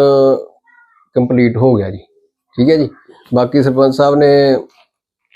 ਕੰਪਲੀਟ ਹੋ ਗਿਆ ਜੀ। ਠੀਕ ਹੈ ਜੀ? ਬਾਕੀ ਸਰਪੰਚ ਸਾਹਿਬ ਨੇ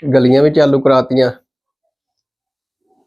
ਗਲੀਆਂ ਵੀ ਚਾਲੂ ਕਰਾਤੀਆਂ।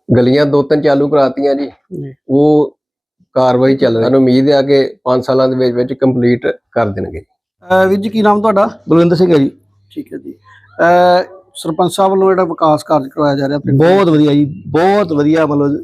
ਗਲੀਆਂ ਦੋ ਤਿੰਨ ਚਾਲੂ ਕਰਾਤੀਆਂ ਜੀ। ਉਹ ਕਾਰਵਾਈ ਚੱਲ ਰਹੀ ਸਾਨੂੰ ਉਮੀਦ ਹੈ ਕਿ 5 ਸਾਲਾਂ ਦੇ ਵਿੱਚ ਵਿੱਚ ਕੰਪਲੀਟ ਕਰ ਦੇਣਗੇ ਵੀਰ ਜੀ ਕੀ ਨਾਮ ਤੁਹਾਡਾ? ਬਲਵਿੰਦਰ ਸਿੰਘ ਹੈ ਜੀ। ਠੀਕ ਹੈ ਜੀ। ਸਰਪੰਚ ਸਾਹਿਬ ਵੱਲੋਂ ਜਿਹੜਾ ਵਿਕਾਸ ਕਾਰਜ ਕਰਵਾਇਆ ਜਾ ਰਿਹਾ ਬਹੁਤ ਵਧੀਆ ਜੀ ਬਹੁਤ ਵਧੀਆ ਮਤਲਬ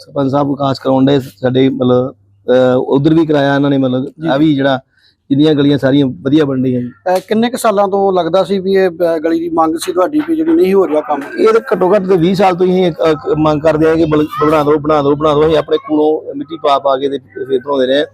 ਸਰਪੰਚ ਸਾਹਿਬ ਵਿਕਾਸ ਕਰਾਉਣ ਦੇ ਸਾਡੇ ਮਤਲਬ ਉਧਰ ਵੀ ਕਰਾਇਆ ਇਹਨਾਂ ਨੇ ਮਤਲਬ ਆ ਵੀ ਜਿਹੜਾ ਜਿੰਨੀਆਂ ਗਲੀਆਂ ਸਾਰੀਆਂ ਵਧੀਆ ਬਣ ਰਹੀਆਂ ਜੀ। ਅਹ ਕਿੰਨੇ ਕੁ ਸਾਲਾਂ ਤੋਂ ਲੱਗਦਾ ਸੀ ਵੀ ਇਹ ਅਹ, ਗਲੀ ਦੀ ਮੰਗ ਸੀ ਤੁਹਾਡੀ ਵੀ ਜਿਹੜੀ ਨਹੀਂ ਹੋ ਰਿਹਾ ਕੰਮ? ਇਹ ਤਾਂ ਘੱਟੋ ਘੱਟ ਤੇ 20 ਸਾਲ ਤੋਂ ਹੀ ਕ- ਮੰਗ ਕਰਦੇ ਆ ਕਿ ਬਲ- ਬਣਾ ਦਿਓ ਬਣਾ ਦਿਓ ਬਣਾ ਦਿਓ। ਅਸੀਂ ਆਪਣੇ ਕੋਲੋਂ ਮਿੱਟੀ ਪਾ ਪਾ ਕੇ ਤੇ ਫਿਰ ਬਣਾਉਂਦੇ ਰਹੇ।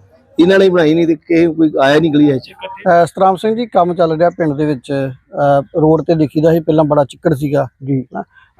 ਇਹਨਾਂ ਨੇ ਬਣਾਈ ਨਹੀਂ ਤੇ ਕਿਸੇ ਕੋਈ ਆਇਆ ਨਹੀਂ ਗਲੀ ਵਿੱਚ। ਅਹ, ਸਤਰਾਮ ਸਿੰਘ ਜੀ ਕੰਮ ਚੱਲ ਰਿਹਾ ਪਿੰਡ ਦੇ ਵਿੱਚ। ਅਹ, ਰੋਡ ਤੇ ਦੇਖੀਦਾ ਸੀ ਪਹਿਲਾਂ ਬੜਾ ਚਿੱਕੜ ਸੀਗਾ। ਜੀ।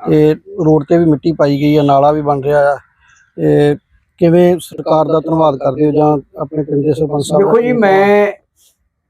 ਤੇ ਰੋਡ ਤੇ ਵੀ ਮਿੱਟੀ ਪਾਈ ਗਈ ਹੈ ਨਾਲਾ ਵੀ ਬਣ ਰਿਹਾ ਆ। ਤੇ ਕਿਵੇਂ ਸਰਕਾਰ ਦਾ ਧੰਨਵਾਦ ਕਰਦੇ ਹੋ ਜਾਂ ਆਪਣੇ ਪਿੰਡ ਦੇ ਸਰਪੰਚ ਸਾਹਿਬ ਦੇਖੋ ਜੀ ਮੈਂ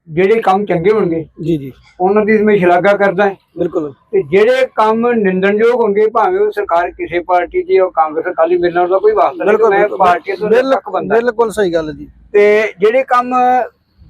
ਜਿਹੜੇ ਕੰਮ ਚੰਗੇ ਹੋਣਗੇ ਜੀ ਜੀ। ਉਹਨਾਂ ਦੀ ਮੈਂ ਸ਼ਲਾਘਾ ਕਰਦਾ ਹਾਂ। ਬਿਲਕੁਲ। ਤੇ ਜਿਹੜੇ ਕੰਮ ਨਿੰਦਣਯੋਗ ਹੋਣਗੇ ਭਾਵੇਂ ਉਹ ਸਰਕਾਰ ਕਿਸੇ ਪਾਰਟੀ ਦੀ ਉਹ ਕਾਂਗਰਸ ਅਕਾਲੀ ਮੇਰੇ ਨਾਲ ਕੋਈ ਵਾਸਤਾ ਨਹੀਂ ਮੈਂ ਪਾਰਟੀ ਤੋਂ ਤੱਕ ਬੰਦਾ। ਬਿਲਕੁਲ ਸਹੀ ਗੱਲ ਜੀ। ਤੇ ਜਿਹੜੇ ਕੰਮ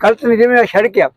ਗਲਤ ਨਹੀਂ ਜਿਵੇਂ ਸੜਕ ਆ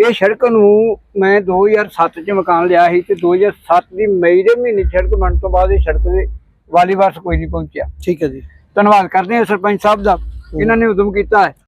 ਇਹ ਸੜਕ ਨੂੰ ਮੈਂ 2007 ਚ ਮਕਾਨ ਲਿਆ ਸੀ ਤੇ 2007 ਦੀ ਮਈ ਦੇ ਮਹੀਨੇ ਸੜਕ ਬਣਨ ਤੋਂ ਬਾਅਦ ਇਹ ਸੜਕ ਦੇ ਵਾਲੀ ਵਾਰਸ ਕੋਈ ਨਹੀਂ ਪਹੁੰਚਿਆ। ਠੀਕ ਹੈ ਜੀ। ਧੰਨਵਾਦ ਕਰਦੇ ਹਾਂ ਸਰਪੰਚ ਸਾਹਿਬ ਦਾ ਇਹਨਾਂ ਨੇ ਉਦਮ ਕੀਤਾ ਹੈ।